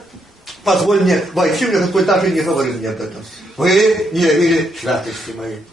позволь мне войти, мне Господь даже не говорил мне об этом. Вы не явили святости моей.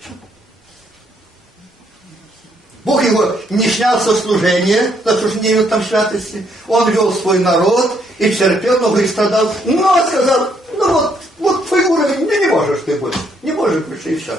Бог его не снял со служения, за служение там святости. Он вел свой народ и терпел много и страдал. Но он сказал, ну вот, вот твой уровень, ну не можешь ты больше. Не можешь больше и все.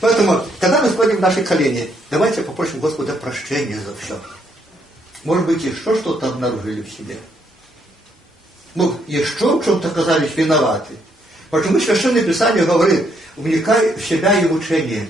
Поэтому, когда мы склоним наши колени, давайте попросим Господа прощения за все. Может быть, еще что-то обнаружили в себе. Ну, еще в чем-то оказались виноваты. Почему Священное Писание говорит, вникай в себя и в учение.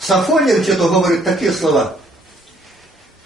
Сафония где-то говорит такие слова.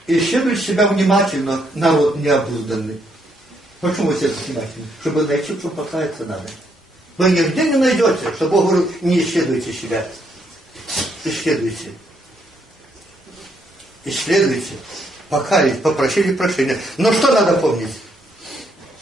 Исследуй себя внимательно, народ необузданный. Почему вы себя внимательны? Чтобы найти, что покаяться надо. Вы нигде не найдете, что Бог говорит, не исследуйте себя. Исследуйте. Исследуйте. Покались, попросили прощения. Но что надо помнить?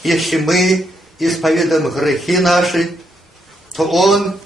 Если мы исповедуем грехи наши, то Он,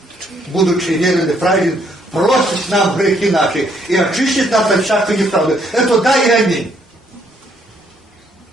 будучи верен и праведен, просит нам грехи наши и очистит нас от всякой неправды. Это да и аминь.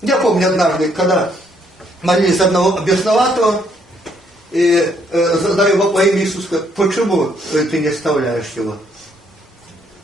Я помню однажды, когда молились одного бесноватого, и э, задаю во имя Иисуса, почему ты не оставляешь его?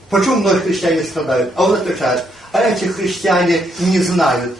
Почему многие христиане страдают? А он отвечает, а эти христиане не знают,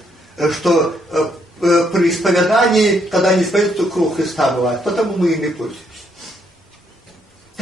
что э, э, при исповедании, когда они исповедуют, то круг Христа бывает. Потому мы ими пользуемся.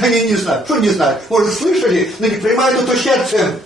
Они не знают. Что не знают? Может, слышали, но не принимают это сердцем.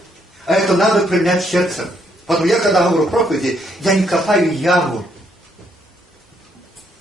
А это надо принять сердцем. Поэтому я, когда говорю проповеди, я не копаю яму.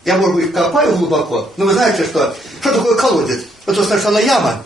Я, может быть, копаю глубоко, но вы знаете, что? Что такое колодец? Это сначала яма,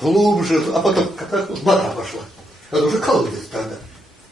глубже, а потом как вода пошла. Это уже колодец тогда.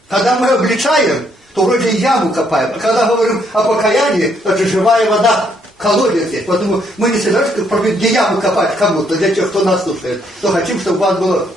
Когда мы обличаем, то вроде яму копаем. А когда говорим о покаянии, это живая вода колодец есть. Поэтому мы не собираемся как проповедь, где яму копать кому-то, для тех, кто нас слушает. Но хотим, чтобы у вас было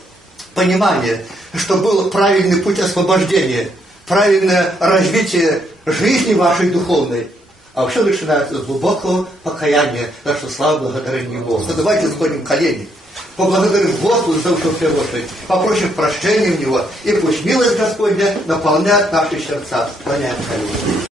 понимание, что был правильный путь освобождения, правильное развитие жизни вашей духовной. А все начинается с глубокого покаяния, так что слава благодарение Богу. Ну, давайте сходим колени. Поблагодарим Господу за все Господи, попросим прощения у Него, и пусть милость Господня наполняет наши сердца. Склоняем колени.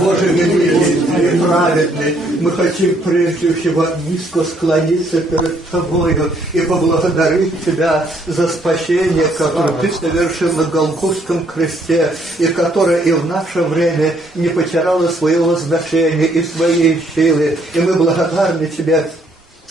Боже великий и праведный, мы хотим прежде всего низко склониться перед Тобою и поблагодарить Тебя за спасение, которое Ты совершил на Голгофском кресте, и которое и в наше время не потеряло своего значения и своей силы. И мы благодарны Тебе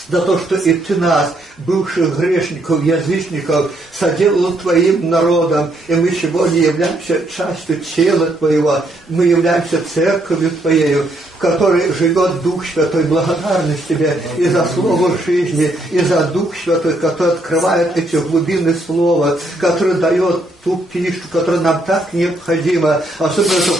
за то, что и ты нас, бывших грешников, язычников, соделал Твоим народом, и мы сегодня являемся частью тела Твоего, мы являемся церковью Твоею, в которой живет Дух Святой, благодарность Тебе и за Слово жизни, и за Дух Святой, который открывает эти глубины Слова, который дает ту пищу, которая нам так необходима, особенно в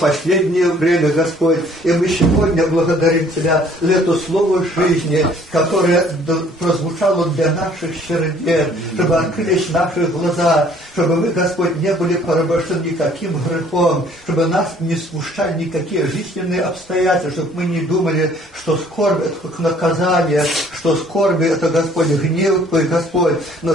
последнее время, Господь. И мы сегодня благодарим Тебя за это слово жизни, которое прозвучало для наших сердец, чтобы открылись наши глаза, чтобы мы, Господь, не были порабощены никаким грехом, чтобы нас не смущали никакие жизненные обстоятельства, чтобы мы не думали, что скорбь – это как наказание, что скорбь – это, Господь, гнев Твой, Господь, но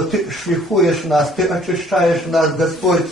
Ты шлифуешь нас, Ты очищаешь нас, Господь,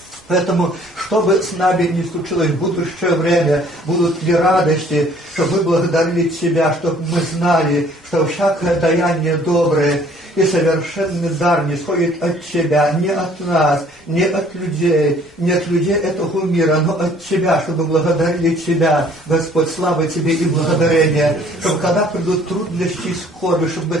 Поэтому, чтобы с нами не случилось в будущее время, будут ли радости, чтобы мы благодарили Тебя, чтобы мы знали, что всякое даяние доброе и совершенный дар не сходит от Тебя, не от нас, не от людей, не от людей этого мира, но от Тебя, чтобы благодарили Тебя, Господь, слава Тебе и благодарение, чтобы когда придут трудности и скорби, чтобы мы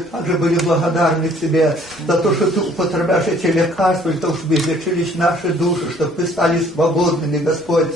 также были благодарны Тебе за то, что Ты употребляешь эти лекарства, для того, чтобы излечились наши души, чтобы мы стали свободными, Господь.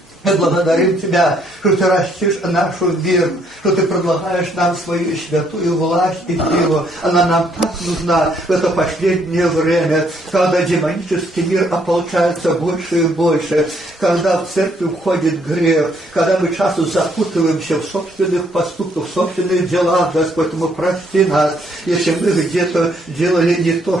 Мы благодарим Тебя, что Ты растишь нашу веру, что Ты предлагаешь нам свою святую власть и силу. Она нам так нужна в это последнее время, когда демонический мир ополчается больше и больше, когда в церковь входит грех, когда мы часто запутываемся в собственных поступках, в собственных делах, Господь, мы прости нас, если мы где-то делали не то,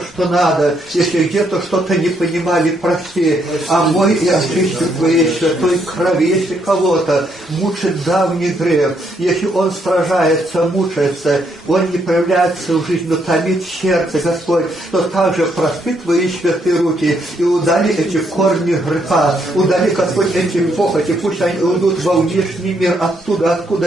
что надо, если где-то что-то не понимали, прости, а мой и очисти Твоей святой крови если кого-то мучит давний грех, если он сражается, мучается, он не проявляется в жизни, но томит сердце, Господь, то также прости Твои святые руки и удали эти корни греха, удали, Господь, эти похоти, пусть они уйдут во внешний мир оттуда, откуда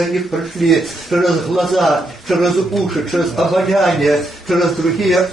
они пришли, через глаза, через уши, через обоняние, через другие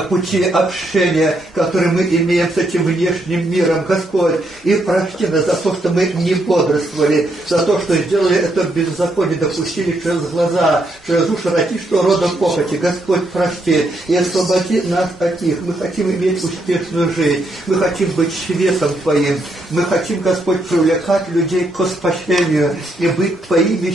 пути общения, которые мы имеем с этим внешним миром, Господь. И прости нас за то, что мы не бодрствовали, за то, что сделали это беззаконие, допустили через глаза, через уши что родом похоти. Господь, прости и освободи нас от них. Мы хотим иметь успешную жизнь. Мы хотим быть светом Твоим. Мы хотим, Господь, привлекать людей к спасению и быть Твоими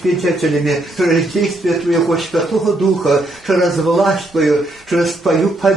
свидетелями через действие Твоего Святого Духа, через власть Твою, через Твою победу,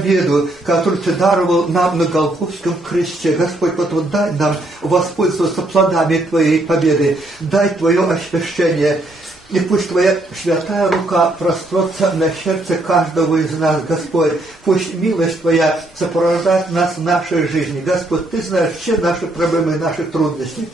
которую Ты даровал нам на Голгофском кресте. Господь, вот дай нам воспользоваться плодами Твоей победы. Дай Твое освящение. И пусть Твоя святая рука прострется на сердце каждого из нас, Господь. Пусть милость Твоя сопровождает нас в нашей жизни. Господь, Ты знаешь все наши проблемы, наши трудности.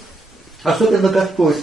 Особенно, Господь,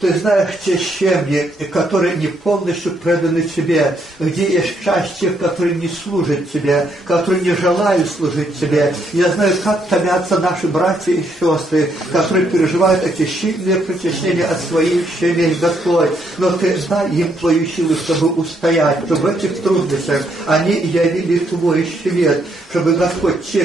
ты знаешь те семьи, которые не полностью преданы тебе, где есть часть тех, которые не служат тебе, которые не желают служить тебе. Я знаю, как томятся наши братья и сестры, которые переживают эти сильные притеснения от своих семей, Господь. Но Ты дай им Твою силу, чтобы устоять, чтобы в этих трудностях они явили Твой свет, чтобы, Господь, те,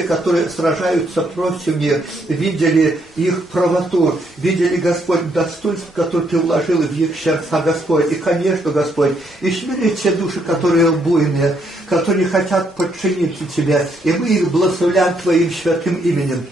которые сражаются против них, видели их правоту, видели, Господь, достоинство, которое ты вложил в их сердца, Господь. И, конечно, Господь, и те души, которые буйные, которые хотят подчиниться Тебе, и мы их благословляем Твоим святым именем.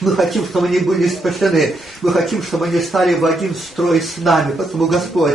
Мы хотим, чтобы они были спасены. Мы хотим, чтобы они стали в один строй с нами. Поэтому, Господь,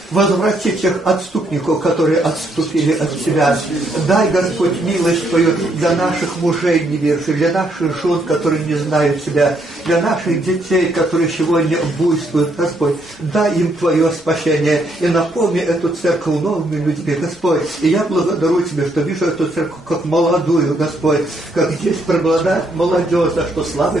Возврати тех отступников, которые отступили от Тебя. Дай, Господь, милость Твою для наших мужей неверующих, для наших жен, которые не знают Тебя, для наших детей, которые сегодня буйствуют, Господь. Дай им Твое спасение и наполни эту церковь новыми людьми, Господь. И я благодарю Тебя, что вижу эту церковь как молодую, Господь, как здесь преобладает молодежь, за что слава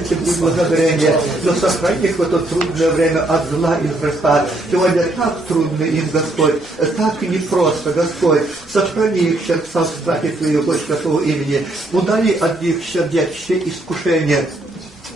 Тебе и благодарение. Но сохрани их в это трудное время от зла и Христа. Сегодня так трудно и им, Господь, так и непросто, Господь, сохрани их сердца в страхе Твоего Святого имени, удали от них сердец все искушения,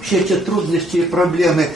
все эти трудности и проблемы,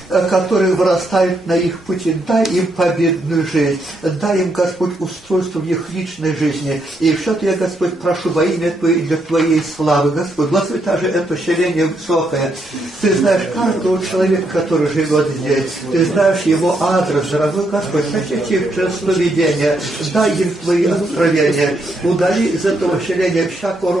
которые вырастают на их пути. Дай им победную жизнь, дай им, Господь, устройство в их личной жизни. И все-то я, Господь, прошу во имя Твое и для Твоей славы, Господь, благослови также это селение высокое. Ты знаешь каждого человека, который живет здесь. Ты знаешь его адрес, дорогой Господь, прочти их через словедение, дай им Твои откровения, удали из этого селения всякого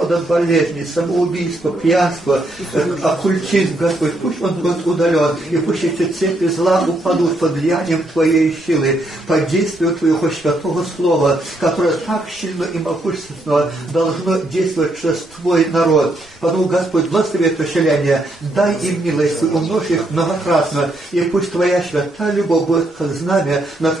рода болезни, самоубийство, пьянство, э, оккультизм, Господь, пусть он будет удален, и пусть эти цепи зла упадут под влиянием Твоей силы, под действием Твоего святого Слова, которое так сильно и могущественно должно действовать через Твой народ. Потому, Господь, благослови это селение, дай им милость, умножь их многократно, и пусть Твоя святая любовь будет как знамя над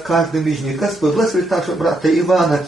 каждым из них. Господь, благослови также брата Ивана,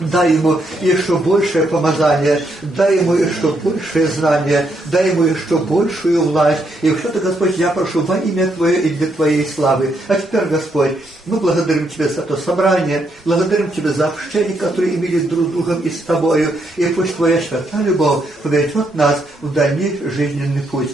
дай ему еще большее помазание, дай ему еще большее знание, дай ему еще большую власть. И все-то, Господь, я прошу во имя Твое и для Твоей славы. А теперь, Господь, мы благодарим Тебя за то собрание, благодарим Тебя за общение, которое имели друг с другом и с Тобою. И пусть Твоя святая любовь поведет нас в дальнейший жизненный путь.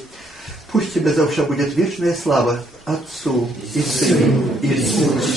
Пусть Тебе за все будет вечная слава Отцу и Сыну и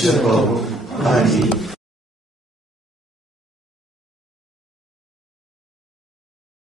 Святому. Аминь.